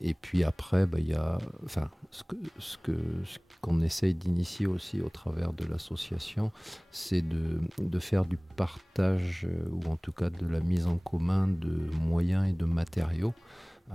et puis après, bah, il y a enfin, ce que- ce que- ce qu'on essaye d'initier aussi au travers de l'association, c'est de, de faire du partage, euh, ou en tout cas de la mise en commun de moyens et de matériaux.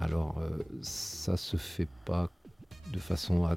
Alors euh, ça se fait pas de façon à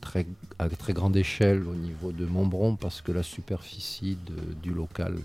très, à très grande échelle au niveau de Montbron parce que la superficie du local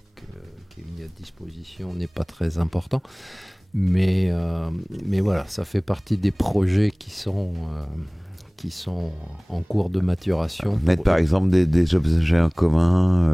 qui est mis à disposition n'est pas très important. Mais, euh, mais voilà, ça fait partie des projets qui sont, euh, qui sont en cours de maturation. Mettre par exemple des, des, objets en commun,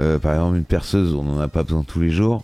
euh, par exemple une perceuse, on n'en a pas besoin tous les jours.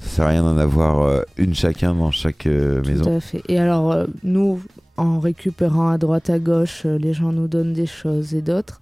Ça sert à rien d'en avoir une chacun dans chaque maison. Tout à fait. Et alors, nous, en récupérant à droite à gauche, les gens nous donnent des choses et d'autres.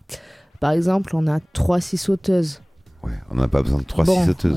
Par exemple, on a trois six sauteuses. Ouais, on n'a pas besoin de trois six sauteuses.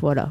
voilà.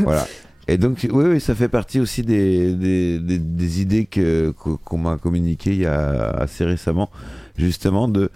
voilà. Et donc, oui, ça fait partie aussi des, des, des, idées qu'on m'a communiquées il y a assez récemment, justement, de,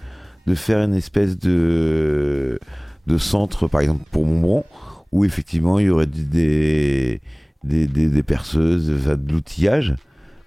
de faire une espèce de, de centre, par exemple, pour Montbron, où effectivement, il y aurait des, des, des, perceuses, de l'outillage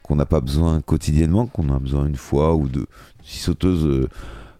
qu'on n'a pas besoin quotidiennement, qu'on a besoin une fois ou deux. Si sauteuse, euh,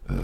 euh,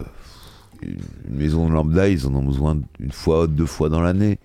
une maison lambda, ils en ont besoin une fois, deux fois dans l'année.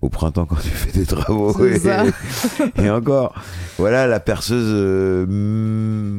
Au printemps quand tu fais des travaux et, encore. Voilà la perceuse euh,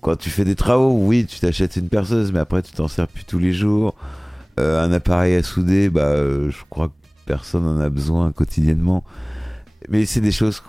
quand tu fais des travaux oui tu t'achètes une perceuse mais après tu t'en sers plus tous les jours. Euh, un appareil à souder bah euh, je crois que personne en a besoin quotidiennement. Mais c'est des choses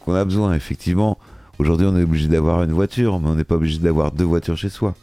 qu'on a besoin effectivement. Aujourd'hui on est obligé d'avoir une voiture mais on n'est pas obligé d'avoir deux voitures chez soi.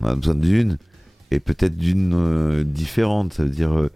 On a besoin d'une et peut-être d'une différente. Ça veut dire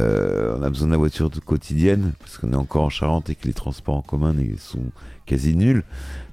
euh, on a besoin de la voiture quotidienne parce qu'on est encore en Charente et que les transports en commun sont quasi nuls.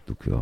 Donc euh,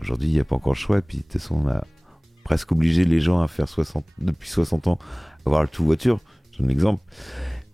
aujourd'hui, il n'y a pas encore le choix. Et puis de toute façon, on a presque obligé les gens à faire 60, depuis 60 ans avoir le tout voiture. J'ai un exemple.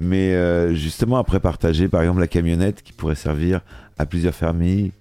Mais euh, justement, après partager par exemple la camionnette qui pourrait servir à plusieurs familles.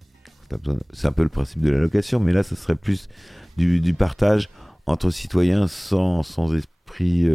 C'est un peu le principe de la location, mais là, ce serait plus du, partage entre citoyens sans, sans esprit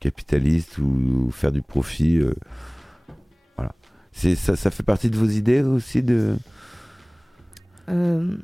capitaliste ou, faire du profit. Euh, voilà. C'est, ça, ça fait partie de vos idées aussi de. Euh,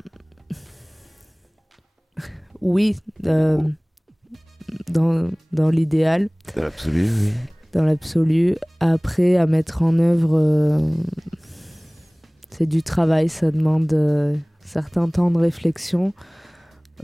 oui, dans, dans l'idéal. Dans l'absolu, oui. Dans l'absolu. Après, à mettre en œuvre, c'est du travail, ça demande certains temps de réflexion.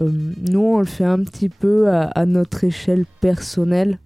Euh, nous, on le fait un petit peu à, notre échelle personnelle.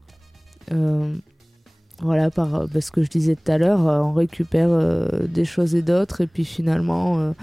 Euh, voilà, par ce que je disais tout à l'heure, euh, on récupère des choses et d'autres, et puis finalement,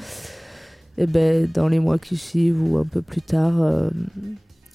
eh ben, dans les mois qui suivent ou un peu plus tard,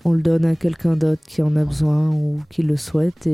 on le donne à quelqu'un d'autre qui en a besoin ou qui le souhaite.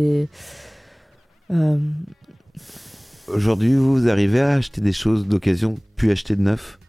Aujourd'hui, vous arrivez à acheter des choses d'occasion, puis acheter de neuf?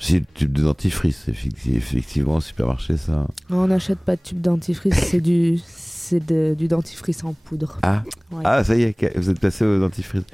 C'est le tube de dentifrice, effectivement, au supermarché, ça. On n'achète pas de tube dentifrice, c'est du, c'est du dentifrice en poudre. Ah, ah ça y est, vous êtes passé au dentifrice.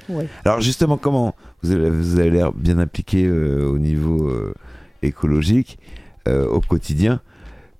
Alors justement, comment vous avez, vous avez l'air bien appliqué euh, au niveau euh, écologique, euh, au quotidien.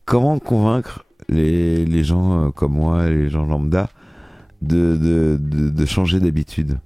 Comment convaincre les, les gens comme moi, les gens lambda, de, de, de, de changer d'habitude?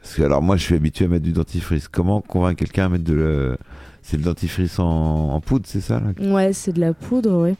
Parce que alors moi, je suis habitué à mettre du dentifrice. Comment convaincre quelqu'un à mettre de le c'est le dentifrice en, poudre, c'est ça là Ouais, c'est de la poudre, ouais.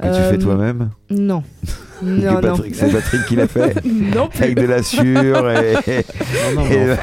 Que tu fais euh, toi-même Non. non, Patrick, C'est Patrick qui l'a fait Non Avec de la sueur et...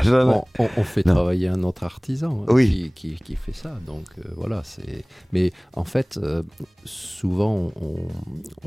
non, on, fait travailler un autre artisan hein, qui, qui, fait ça. Donc euh, voilà, c'est... Mais en fait, euh, souvent, on,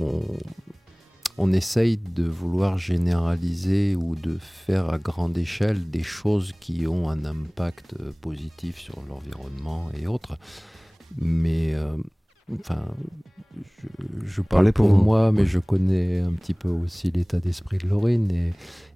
on essaye de vouloir généraliser ou de faire à grande échelle des choses qui ont un impact euh, positif sur l'environnement et autres. Mais euh, enfin, je, parle pour, moi, mais je connais un petit peu aussi l'état d'esprit de Laurine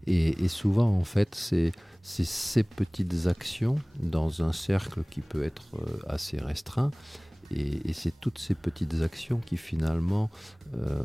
et, et, souvent en fait c'est ces petites actions dans un cercle qui peut être euh, assez restreint et, c'est toutes ces petites actions qui finalement, euh,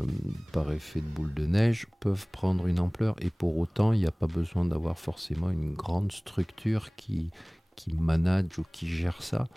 par effet de boule de neige, peuvent prendre une ampleur. Et pour autant, il n'y a pas besoin d'avoir forcément une grande structure qui, qui manage ou qui gère ça.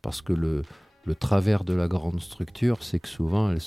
Parce que le, le travers de la grande structure, c'est que souvent, elle,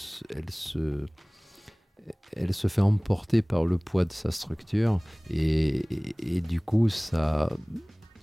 se, elle se fait emporter par le poids de sa structure. et, et du coup, ça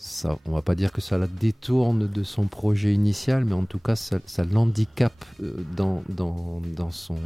ça, on va pas dire que ça la détourne de son projet initial, mais en tout cas, ça, ça l'handicape euh, dans, dans, dans, son,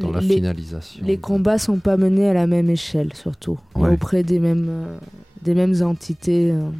dans la finalisation. Les combats sont pas menés à la même échelle, surtout, auprès des mêmes, euh, des mêmes entités. Euh,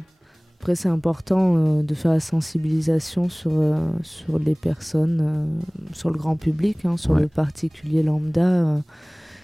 Après, c'est important euh, de faire la sensibilisation sur, euh, sur les personnes, sur le grand public, hein, sur Ouais. le particulier lambda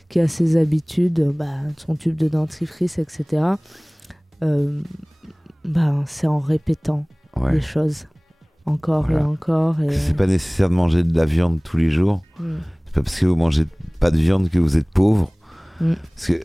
qui a ses habitudes, bah, son tube de dentifrice, etc. Euh, bah, c'est en répétant Ouais. les choses encore Voilà. et encore. Et... C'est pas nécessaire de manger de la viande tous les jours. Mm. C'est pas parce que vous mangez pas de viande que vous êtes pauvre. Mm. Parce que,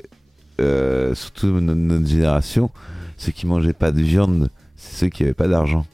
euh, surtout no- notre génération, ceux qui mangeaient pas de viande, c'est ceux qui avaient pas d'argent.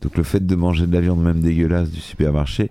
Donc le fait de manger de la viande même dégueulasse du supermarché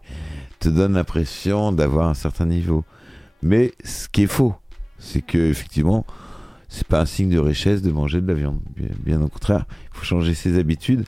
te donne l'impression d'avoir un certain niveau. Mais ce qui est faux, c'est que effectivement, c'est pas un signe de richesse de manger de la viande. Bien, bien au contraire, il faut changer ses habitudes.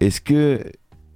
Est-ce que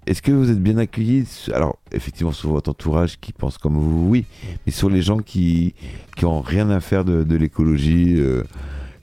est-ce que vous êtes bien accueillis Alors, effectivement, sur votre entourage qui pense comme vous, oui. Mais sur les gens qui qui ont rien à faire de, de l'écologie, euh,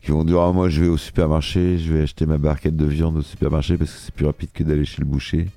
qui vont dire ah, moi je vais au supermarché, je vais acheter ma barquette de viande au supermarché parce que c'est plus rapide que d'aller chez le boucher.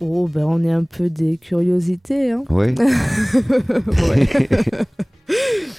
Oh, ben on est un peu des curiosités. Hein. Ouais.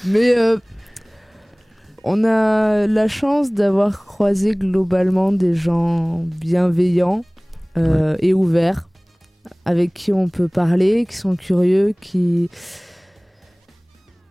Mais euh, on a la chance d'avoir croisé globalement des gens bienveillants euh, et ouverts, avec qui on peut parler, qui sont curieux, qui,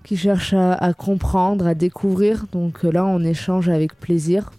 qui cherchent à, à comprendre, à découvrir. Donc là, on échange avec plaisir.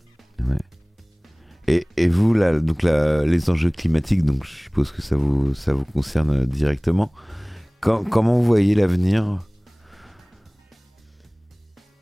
Et, et vous, là, donc là, les enjeux climatiques, donc je suppose que ça vous, ça vous concerne directement. Quand- comment vous voyez l'avenir?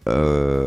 Euh,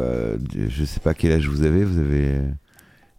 Je sais pas quel âge vous avez, vous avez une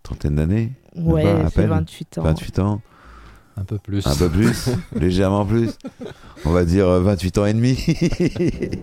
trentaine d'années Ouais, pas, à peine. 28 ans. 28 ans Un peu plus. Un peu plus Légèrement plus On va dire euh, 28 ans et demi.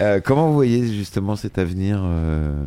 Euh, comment vous voyez justement cet avenir euh,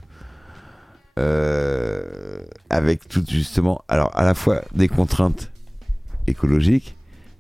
euh, avec tout justement, alors à la fois des contraintes écologiques,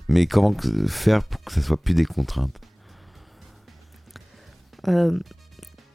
mais comment faire pour que ça soit plus des contraintes? Euh,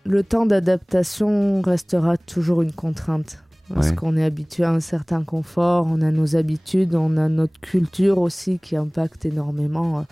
le temps d'adaptation restera toujours une contrainte. Parce Ouais. qu'on est habitué à un certain confort, on a nos habitudes, on a notre culture aussi qui impacte énormément euh,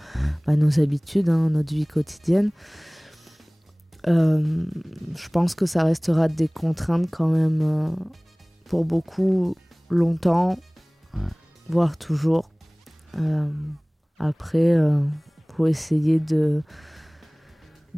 bah, nos habitudes, hein, notre vie quotidienne. Euh, je pense que ça restera des contraintes quand même euh, pour beaucoup longtemps, Ouais. voire toujours. Après, il faut essayer de,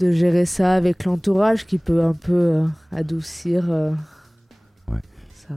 de gérer ça avec l'entourage qui peut un peu euh, adoucir euh, Ouais. ça.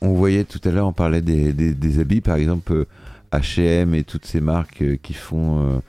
On voyait tout à l'heure, on parlait des, des- des habits, par exemple euh, H&M et toutes ces marques qui font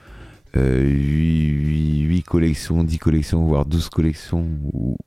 euh, 8, collections, 10 collections, voire 12 collections, ou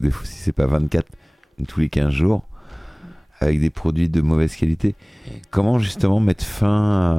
des fois si c'est pas 24, tous les 15 jours, avec des produits de mauvaise qualité. Comment justement mettre fin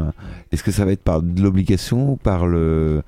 à... Est-ce que ça va être par de l'obligation ou par le...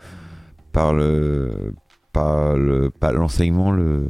par le... par le... par l'enseignement le...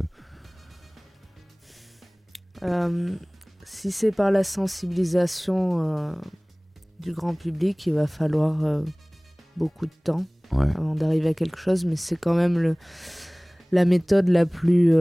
Euh, si c'est par la sensibilisation euh, du grand public, il va falloir euh, beaucoup de temps Ouais. avant d'arriver à quelque chose, mais c'est quand même le, la méthode la plus,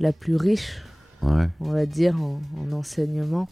la plus riche, Ouais. on va dire, en, en enseignement.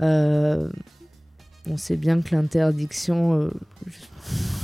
On sait bien que l'interdiction,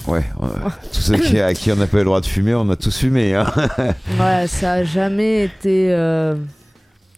Ouais, euh, tous ceux qui, à qui on n'a pas le droit de fumer, on a tous fumé. Hein. ouais, ça a jamais été euh,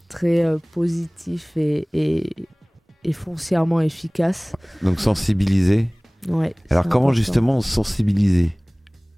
très euh, positif et, et, et foncièrement efficace. Donc sensibiliser. Ouais, Alors comment important. justement sensibiliser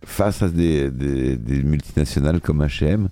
face à des, des- des multinationales comme H&M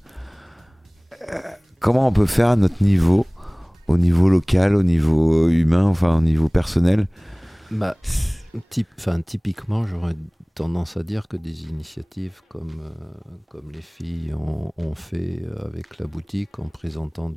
Comment on peut faire à notre niveau, au niveau local, au niveau humain, enfin au niveau personnel? Bah, type, enfin, typiquement, j'aurais tendance à dire que des initiatives comme, euh, les filles ont, fait avec la boutique en présentant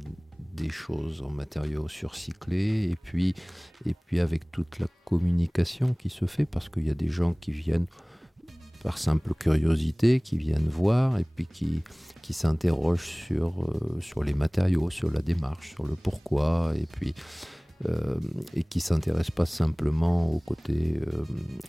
des choses en matériaux surcyclés et puis, et puis avec toute la communication qui se fait parce qu'il y a des gens qui viennent par simple curiosité, qui viennent voir et puis qui, qui s'interrogent sur, euh, sur les matériaux, sur la démarche, sur le pourquoi et puis euh, et qui ne s'intéressent pas simplement au côté euh,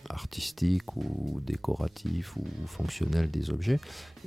artistique ou décoratif ou fonctionnel des objets.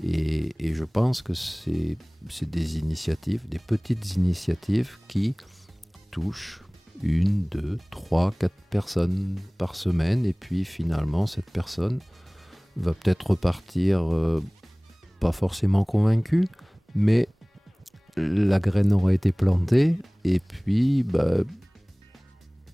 Et, je pense que c'est des initiatives, des petites initiatives qui touchent une, deux, trois, quatre personnes par semaine. Et puis finalement, cette personne va peut-être repartir euh, pas forcément convaincue, mais la graine aura été plantée. Et puis, bah,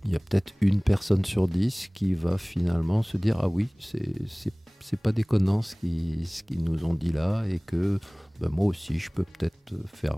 il y a peut-être une personne sur dix qui va finalement se dire ah oui c'est pas déconnant ce qu'ils ce qu'ils nous ont dit là et que ben, moi aussi je peux peut-être faire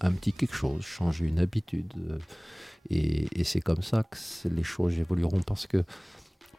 un petit quelque chose changer une habitude. Et, et c'est comme ça que les choses évolueront parce que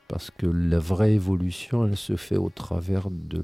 parce que la vraie évolution elle se fait au travers de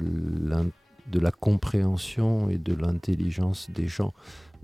de la compréhension et de l'intelligence des gens.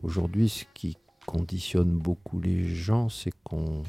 Aujourd'hui ce qui conditionne beaucoup les gens c'est qu'on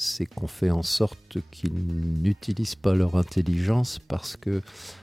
c'est qu'on fait en sorte qu'ils n'utilisent pas leur intelligence parce que,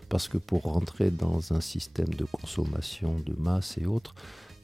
parce que pour rentrer dans un système de consommation de masse et autres,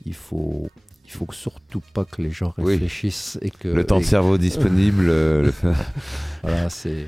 il faut, il faut surtout pas que les gens réfléchissent oui. et que le temps de cerveau disponible. le... voilà, c'est.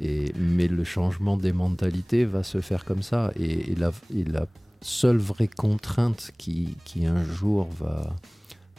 Et, mais le changement des mentalités va se faire comme ça. Et, et, la, et la, seule vraie contrainte qui, qui un jour va,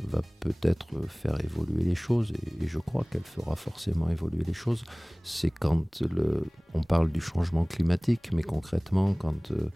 va peut-être faire évoluer les choses, et, et je crois qu'elle fera forcément évoluer les choses, c'est quand le, on parle du changement climatique, mais concrètement quand, euh,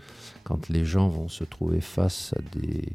quand les gens vont se trouver face à des,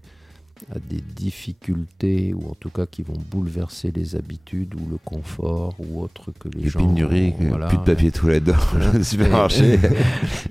à des difficultés, ou en tout cas qui vont bouleverser les habitudes, ou le confort, ou autre que les, les gens... pénuries, voilà, plus de papier toilette dans le supermarché.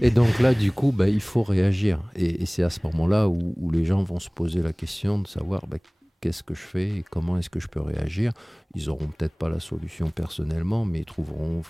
Et, et, donc là, du coup, bah, il faut réagir. Et, et c'est à ce moment-là où, où, les gens vont se poser la question de savoir bah, qu'est-ce que je fais et comment est-ce que je peux réagir. Ils n'auront peut-être pas la solution personnellement, mais ils trouveront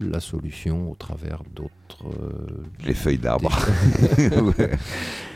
la solution au travers d'autres... Euh, Les feuilles d'arbre. ouais.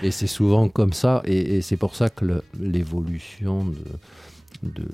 Et c'est souvent comme ça, et, et c'est pour ça que l'évolution de, de,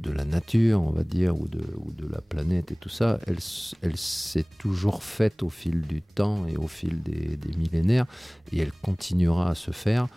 de, la nature, on va dire, ou de, ou de la planète et tout ça, elle, elle s'est toujours faite au fil du temps et au fil des, des millénaires, et elle continuera à se faire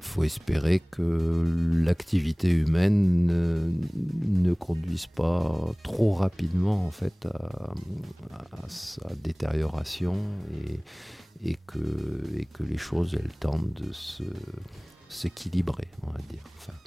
faut espérer que l'activité humaine ne, conduise pas trop rapidement en fait à, sa détérioration et, que, les choses elles tentent de s'équilibrer on va dire.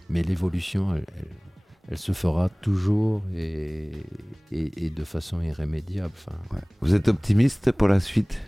Mais l'évolution elle, se fera toujours et, de façon irrémédiable vous êtes optimiste pour la suite?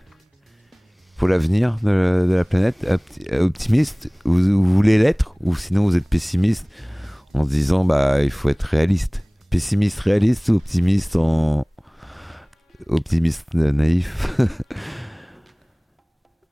Pour l'avenir de, de, la planète Optimiste vous, vous voulez l'être Ou sinon vous êtes pessimiste en se disant bah il faut être réaliste Pessimiste réaliste ou optimiste en. Optimiste naïf?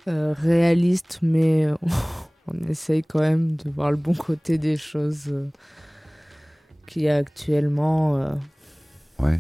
Euh, Réaliste, mais on essaye quand même de voir le bon côté des choses euh, qu'il y a actuellement. Euh... Ouais.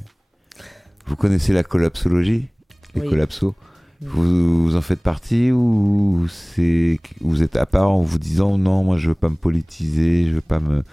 Vous connaissez la collapsologie Les Oui. collapsos? Vous, vous, en faites partie ou c'est vous êtes à part en vous disant non moi je veux pas me politiser je veux pas me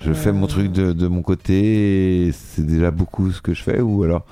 je fais mon truc de, de mon côté c'est déjà beaucoup ce que je fais ou alors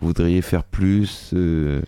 vous voudriez faire plus euh...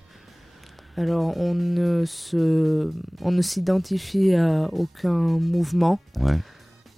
alors on ne se on ne s'identifie à aucun mouvement ouais.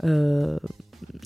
euh,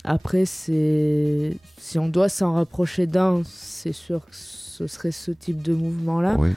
après c'est si on doit s'en rapprocher d'un c'est sûr que ce serait ce type de mouvement là oui.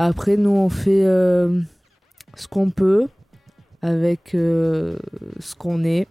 Après, nous, on fait euh, ce qu'on peut avec euh, ce qu'on est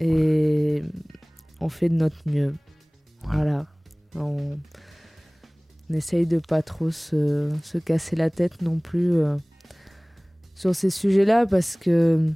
et on fait de notre mieux. Voilà. On, on, essaye de pas trop se, se, casser la tête non plus euh, sur ces sujets-là parce que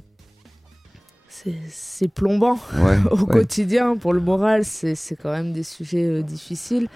c'est plombant ouais, au ouais. quotidien pour le moral. C'est quand même des sujets difficiles.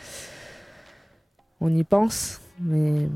On y pense, mais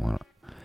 voilà.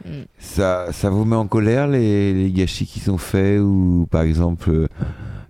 Mm. Ça, ça vous met en colère les, les, gâchis qui sont faits ou par exemple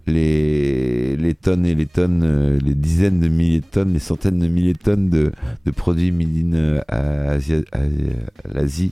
les, les tonnes et les tonnes, les dizaines de milliers de tonnes, les centaines de milliers de tonnes de, de produits made in à, à, à l'Asie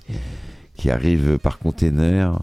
qui arrivent par container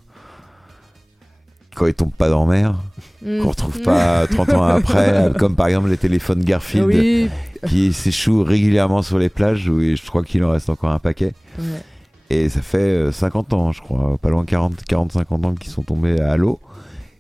quand ils tombent pas dans la mer, mmh. qu'on retrouve pas 30 ans après, comme par exemple les téléphones Garfield oui. qui s'échouent régulièrement sur les plages où je crois qu'il en reste encore un paquet. Ouais. Et ça fait 50 ans, je crois, pas loin 40, 40 50 ans qu'ils sont tombés à l'eau.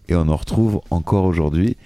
Et on en retrouve encore aujourd'hui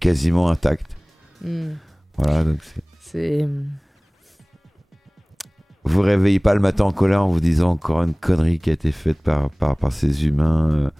quasiment intacts. Mmh. Voilà, donc c'est. Vous réveillez pas le matin en colère en vous disant encore une connerie qui a été faite par, par, par ces humains. Euh...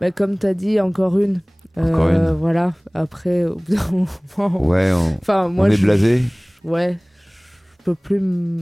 Bah, comme tu as dit, encore une. Encore euh, une. Voilà, après, au bout d'un moment. Ouais, on, enfin, moi, on est je, blasé. Ouais, peux plus.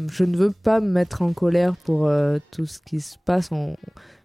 Je ne veux pas me mettre en colère pour euh, tout ce qui se passe. On,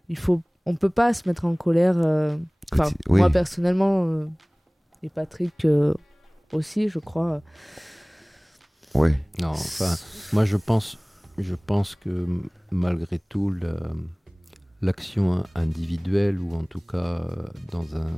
il faut, on peut pas se mettre en colère. euh, oui. moi personnellement, euh, et Patrick, euh, aussi, je crois. Oui. Non, enfin, moi je pense, je pense que malgré tout, l'action individuelle, ou en tout cas dans un,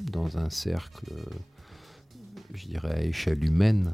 dans un cercle, je dirais à échelle humaine,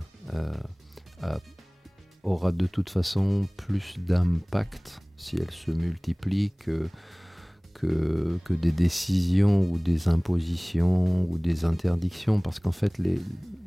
aura de toute façon plus d'impact si elle se multiplie que, que, des décisions ou des impositions ou des interdictions, parce qu'en fait les,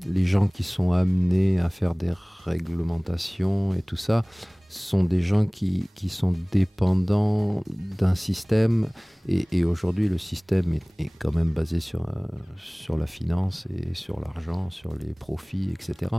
les gens qui sont amenés à faire des réglementations et tout ça sont des gens qui, qui sont dépendants d'un système et, aujourd'hui le système est, quand même basé sur, euh, sur la finance et sur l'argent, sur les profits, etc.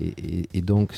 Et, et donc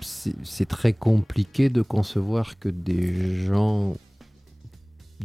c'est très compliqué de concevoir que des gens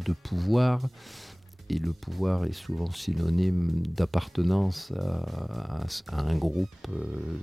de pouvoir, et le pouvoir est souvent synonyme d'appartenance à, un groupe, euh,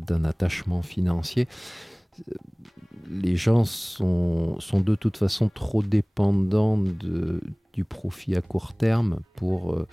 d'un attachement financier, les gens sont, sont, de toute façon trop dépendants du profit à court terme pour, euh,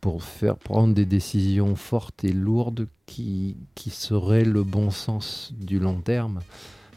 pour faire prendre des décisions fortes et lourdes qui, qui seraient le bon sens du long terme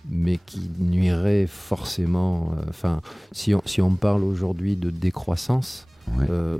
mais qui nuiraient forcément. Euh, enfin, si, on, si on parle aujourd'hui de décroissance, euh,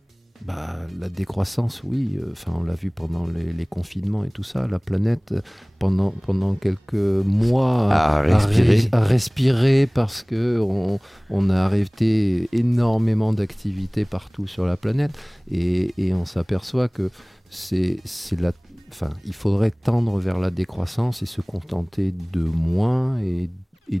bah, la décroissance, oui, euh, enfin, on l'a vu pendant les, confinements et tout ça, la planète, pendant, pendant quelques mois, a, respirer. A, respirer parce que on, on a arrêté énormément d'activités partout sur la planète et, et on s'aperçoit que c'est la Enfin, il faudrait tendre vers la décroissance et se contenter de moins et, et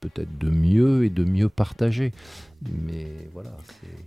peut-être de mieux et de mieux partager. Mais voilà.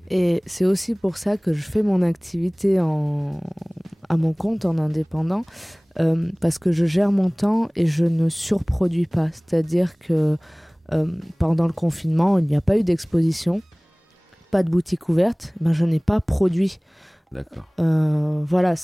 Et c'est aussi pour ça que je fais mon activité en, à mon compte en indépendant, euh, parce que je gère mon temps et je ne surproduis pas. C'est-à-dire que euh, pendant le confinement, il n'y a pas eu d'exposition, pas de boutique ouverte, ben je n'ai pas produit. D'accord. Euh, voilà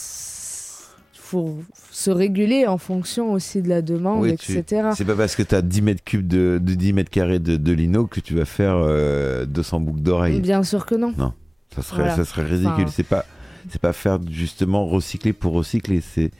faut se réguler en fonction aussi de la demande, etc. C'est pas parce que tu as 10 mètres cubes de, 10 mètres carrés de, lino que tu vas faire 200 euh, boucles d'oreilles. Bien sûr que non. Non, ça serait, ça serait ridicule. c'est pas, c'est pas faire justement recycler pour recycler. C'est,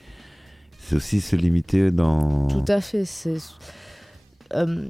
c'est aussi se limiter dans. Tout à fait. C'est. Euh,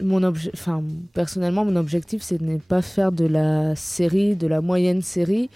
mon obje... enfin, personnellement, mon objectif, c'est de ne pas faire de la série, de la moyenne série,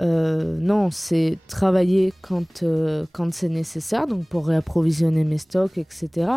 euh, non, c'est travailler quand, euh, quand c'est nécessaire, donc pour réapprovisionner mes stocks, etc.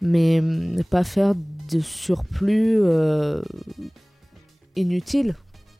Mais ne pas faire de surplus euh, inutile,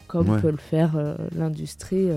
comme peut le faire l'industrie.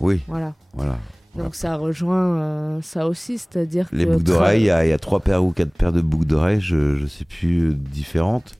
oui. Voilà. voilà. Donc ça rejoint ça aussi, c'est-à-dire Les boucles d'oreilles, il y, a trois paires ou quatre paires de boucles d'oreilles, je ne sais plus, différentes.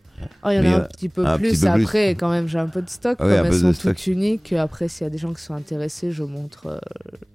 Oh, il y en a un petit peu plus après, quand même, j'ai un peu de stock, comme elles sont toutes uniques. Après, s'il y a des gens qui sont intéressés, je montre euh,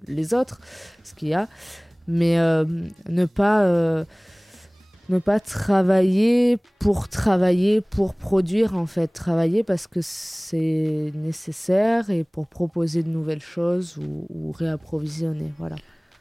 les autres, ce qu'il y a. Mais euh, ne pas. Euh, ne pas travailler pour travailler, pour produire en fait. Travailler parce que c'est nécessaire et pour proposer de nouvelles choses ou, réapprovisionner. Voilà.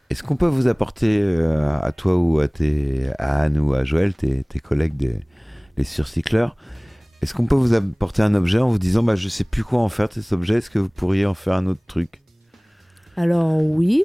Est-ce qu'on peut vous apporter à toi ou à, tes, à Anne ou à Joël, tes, tes collègues des, les surcycleurs. Est-ce qu'on peut vous apporter un objet en vous disant bah, je sais plus quoi en faire de cet objet, est-ce que vous pourriez en faire un autre truc? Alors oui.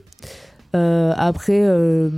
Euh, après, euh,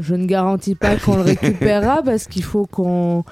je ne garantis pas qu'on le récupérera parce qu'il faut qu'on.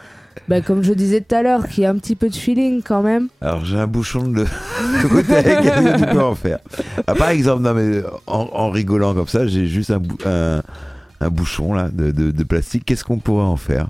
Bah, comme je disais tout à l'heure, qu'il y ait un petit peu de feeling quand même. Alors j'ai un bouchon de tu peux en faire. Ah, par exemple, non, mais en, rigolant comme ça, j'ai juste un, un, bouchon là, de, de plastique. Qu'est-ce qu'on pourrait en faire?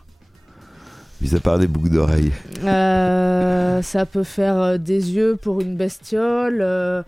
Mis à part des boucles d'oreilles. Euh, ça peut faire euh, des yeux pour une bestiole. Euh,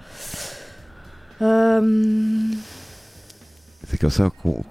C'est comme ça qu'on.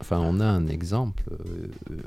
enfin, on a un exemple.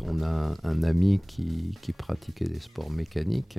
on a un, ami qui, pratiquait des sports mécaniques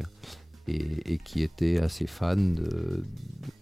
et, qui était assez fan de,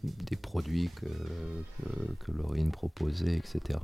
des produits que, que, que Laurine proposait, etc.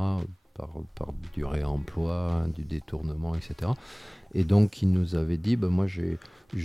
Par, par, du réemploi, du détournement, etc. Et donc, il nous avait dit, ben, moi j'ai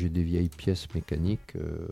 des vieilles pièces mécaniques euh,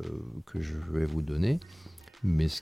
que je vais vous donner, mais ce,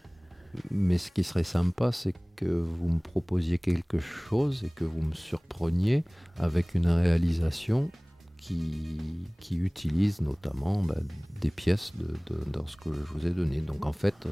mais ce qui serait sympa, c'est que vous me proposiez quelque chose et que vous me surpreniez avec une réalisation qui, qui utilise notamment ben, des pièces de, dans ce que je vous ai donné. Donc en fait,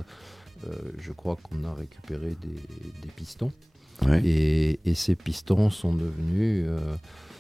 je crois qu'on a récupéré des, des pistons. Ouais. Et, et ces pistons sont devenus, euh,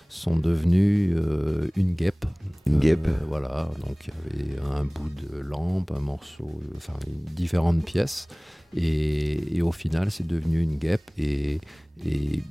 sont devenus euh, une guêpe. Une Euh, guêpe. voilà, donc il y avait un bout de lampe, un morceau, enfin différentes pièces. Et, et au final, c'est devenu une guêpe. Et, et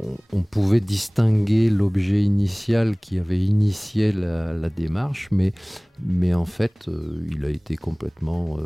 on, on pouvait distinguer l'objet initial qui avait initié la, la démarche, mais, mais en fait, euh, il a été complètement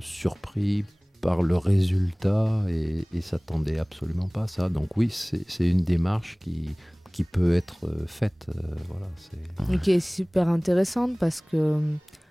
surpris par le résultat et, et s'attendait absolument pas à ça. Donc oui, c'est c'est une démarche qui, qui peut être euh, faite. euh, voilà, c'est- Et qui est super intéressante parce que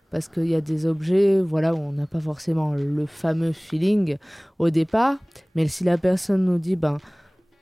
parce qu'il y a des objets voilà où on n'a pas forcément le fameux feeling au départ mais si la personne nous dit ben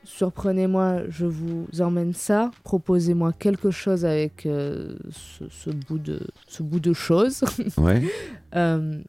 surprenez-moi je vous emmène ça proposez-moi quelque chose avec euh, ce, ce bout de ce bout de choses Ouais. Euh,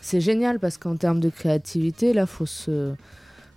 c'est génial parce qu'en termes de créativité là faut se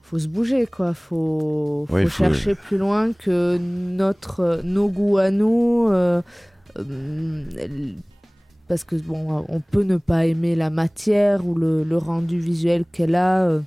faut se bouger quoi. Faut, faut Ouais, il faut- chercher plus loin que notre nos goûts à nous euh, euh, parce que bon on peut ne pas aimer la matière ou le, le rendu visuel qu'elle a euh,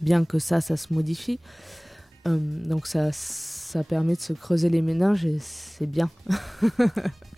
bien que ça ça se modifie. Euh, donc ça ça permet de se creuser les méninges et c'est bien.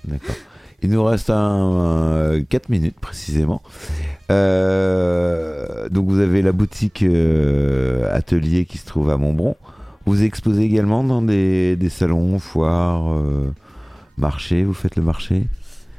D'accord. Il nous reste un, 4 minutes précisément. Euh, donc vous avez la boutique euh, atelier qui se trouve à Montbron. Vous exposez également dans des, des salons, foires, euh, marchés. Vous faites le marché?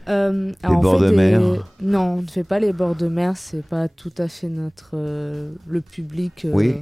On bords fait de mer? Non, on ne fait pas les bords de mer, c'est pas tout à fait notre le public. Oui.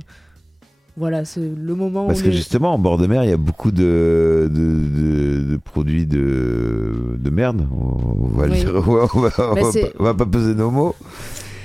Voilà, c'est le moment Parce où que les- justement, en bord de mer, il y a beaucoup de, de, de- de produits de, de merde. On va, Oui. dire. on va, on va- on pas, peser nos mots.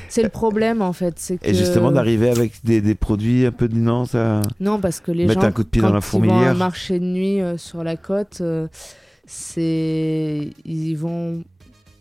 c'est le problème en fait, c'est que Et justement, d'arriver avec des, des produits un peu de non, ça. non parce que les Mettre gens un coup de pied dans la ils vont fourmilière. marché de nuit euh, sur la côte, euh, c'est ils vont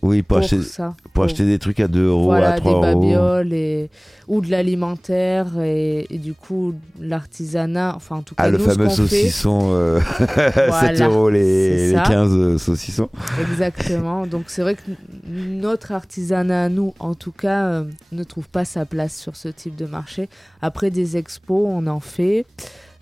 Oui, pour, pour, acheter, ça. pour acheter des trucs à 2 euros, voilà, à des 3 euros. babioles et... ou de l'alimentaire et, et du coup l'artisanat, enfin en tout cas Ah, le nous, fameux saucisson, euh, 7 Voilà, euros les, les ça. 15 euh, saucissons. Exactement. Donc c'est vrai que notre artisanat nous, en tout cas, euh, ne trouve pas sa place sur ce type de marché. Après des expos, on en fait.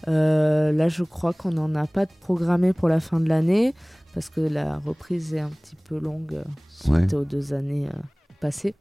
Euh, là, je crois qu'on n'en a pas de programmé pour la fin de l'année parce que la reprise est un petit peu longue Ouais. suite aux deux années euh, passées.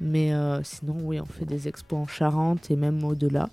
Mais euh, sinon, oui, on fait des expos en Charente et même au-delà.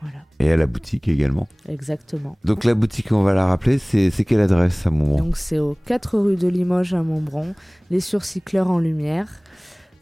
Voilà, Et à la boutique également. exactement. Donc la boutique, on va la rappeler, c'est quelle adresse à Montbron Donc c'est aux 4 rue de Limoges à Montbron, les surcycleurs en lumière.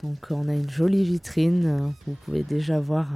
Donc on a une jolie vitrine, euh, vous pouvez déjà voir.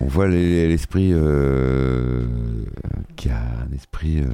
On voit les- l'esprit euh, qui a un esprit euh,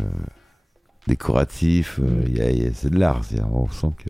décoratif. il y a- il y a- c'est de l'art. On sent que.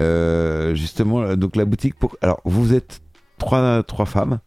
Euh, justement, euh, donc la boutique. Pour... Alors, vous êtes trois, trois femmes.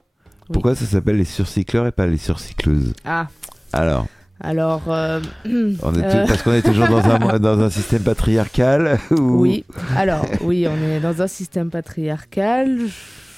Pourquoi ça s'appelle les surcycleurs et pas les surcycleuses? Ah, Alors, alors euh, on est euh, parce qu'on est toujours dans un, dans un système patriarcal ou... oui, alors oui, on est dans un système patriarcal.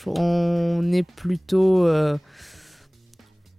On est plutôt,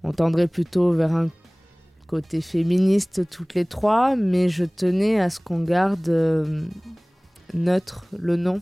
on tendrait plutôt vers un côté féministe toutes les trois, mais je tenais à ce qu'on garde neutre le nom,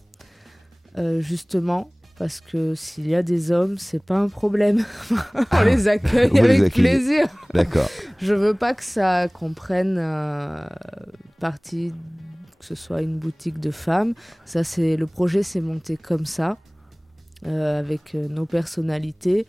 euh, justement. Parce que s'il y a des hommes, c'est pas un problème. on les accueille les avec plaisir. D'accord. Je veux pas que ça comprenne euh, partie que ce soit une boutique de femmes. Ça c'est le projet s'est monté comme ça euh, avec nos personnalités.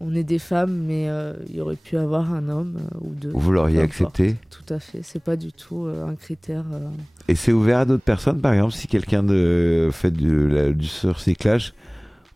On est des femmes, mais euh, il y aurait pu avoir un homme ou deux. Vous l'auriez accepté? Tout à fait. C'est pas du tout un critère. Et c'est ouvert à d'autres personnes, par exemple, si quelqu'un de fait du, la- du surcyclage,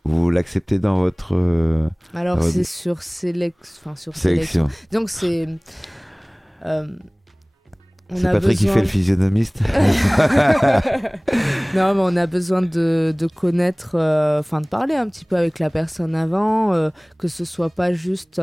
vous l'acceptez dans votre euh, Alors c'est sur sélec... enfin, sur sélection. sélection. Donc c'est. euh, C'est a Patrick qui fait le physionomiste. non, mais on a besoin de, de connaître, euh, enfin de parler un petit peu avec la personne avant, euh, que ce soit pas juste,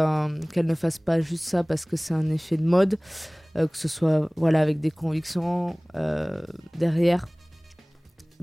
qu'elle ne fasse pas juste ça parce que c'est un effet de mode, euh, que ce soit voilà avec des convictions euh, derrière,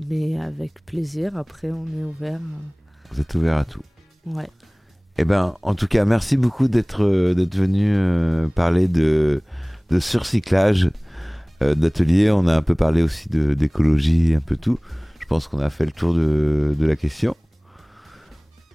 mais avec plaisir. Après, on est ouvert. Vous êtes ouvert à tout. euh, ouais. Eh ben, en tout cas, merci beaucoup d'être euh, d'être venu euh, parler de, de surcyclage euh, d'atelier. On a un peu parlé aussi de- d'écologie, un peu tout. Je pense qu'on a fait le tour de, de la question.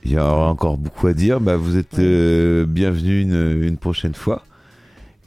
Il y aura encore beaucoup à dire. Bah, vous êtes euh, bienvenue une, une prochaine fois.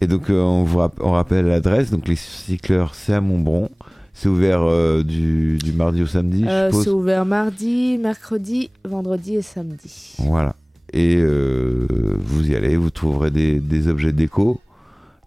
Et donc, euh, on vous rapp- on rappelle l'adresse. Donc, les cycleurs, c'est à Montbron. C'est ouvert euh, du, du mardi au samedi, Euh, c'est ouvert mardi, mercredi, vendredi et samedi. Voilà. Et euh, vous y allez, vous trouverez des, des objets déco,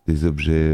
des objets.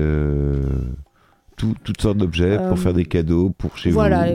tout- toutes sortes d'objets pour faire des cadeaux pour chez voilà, vous.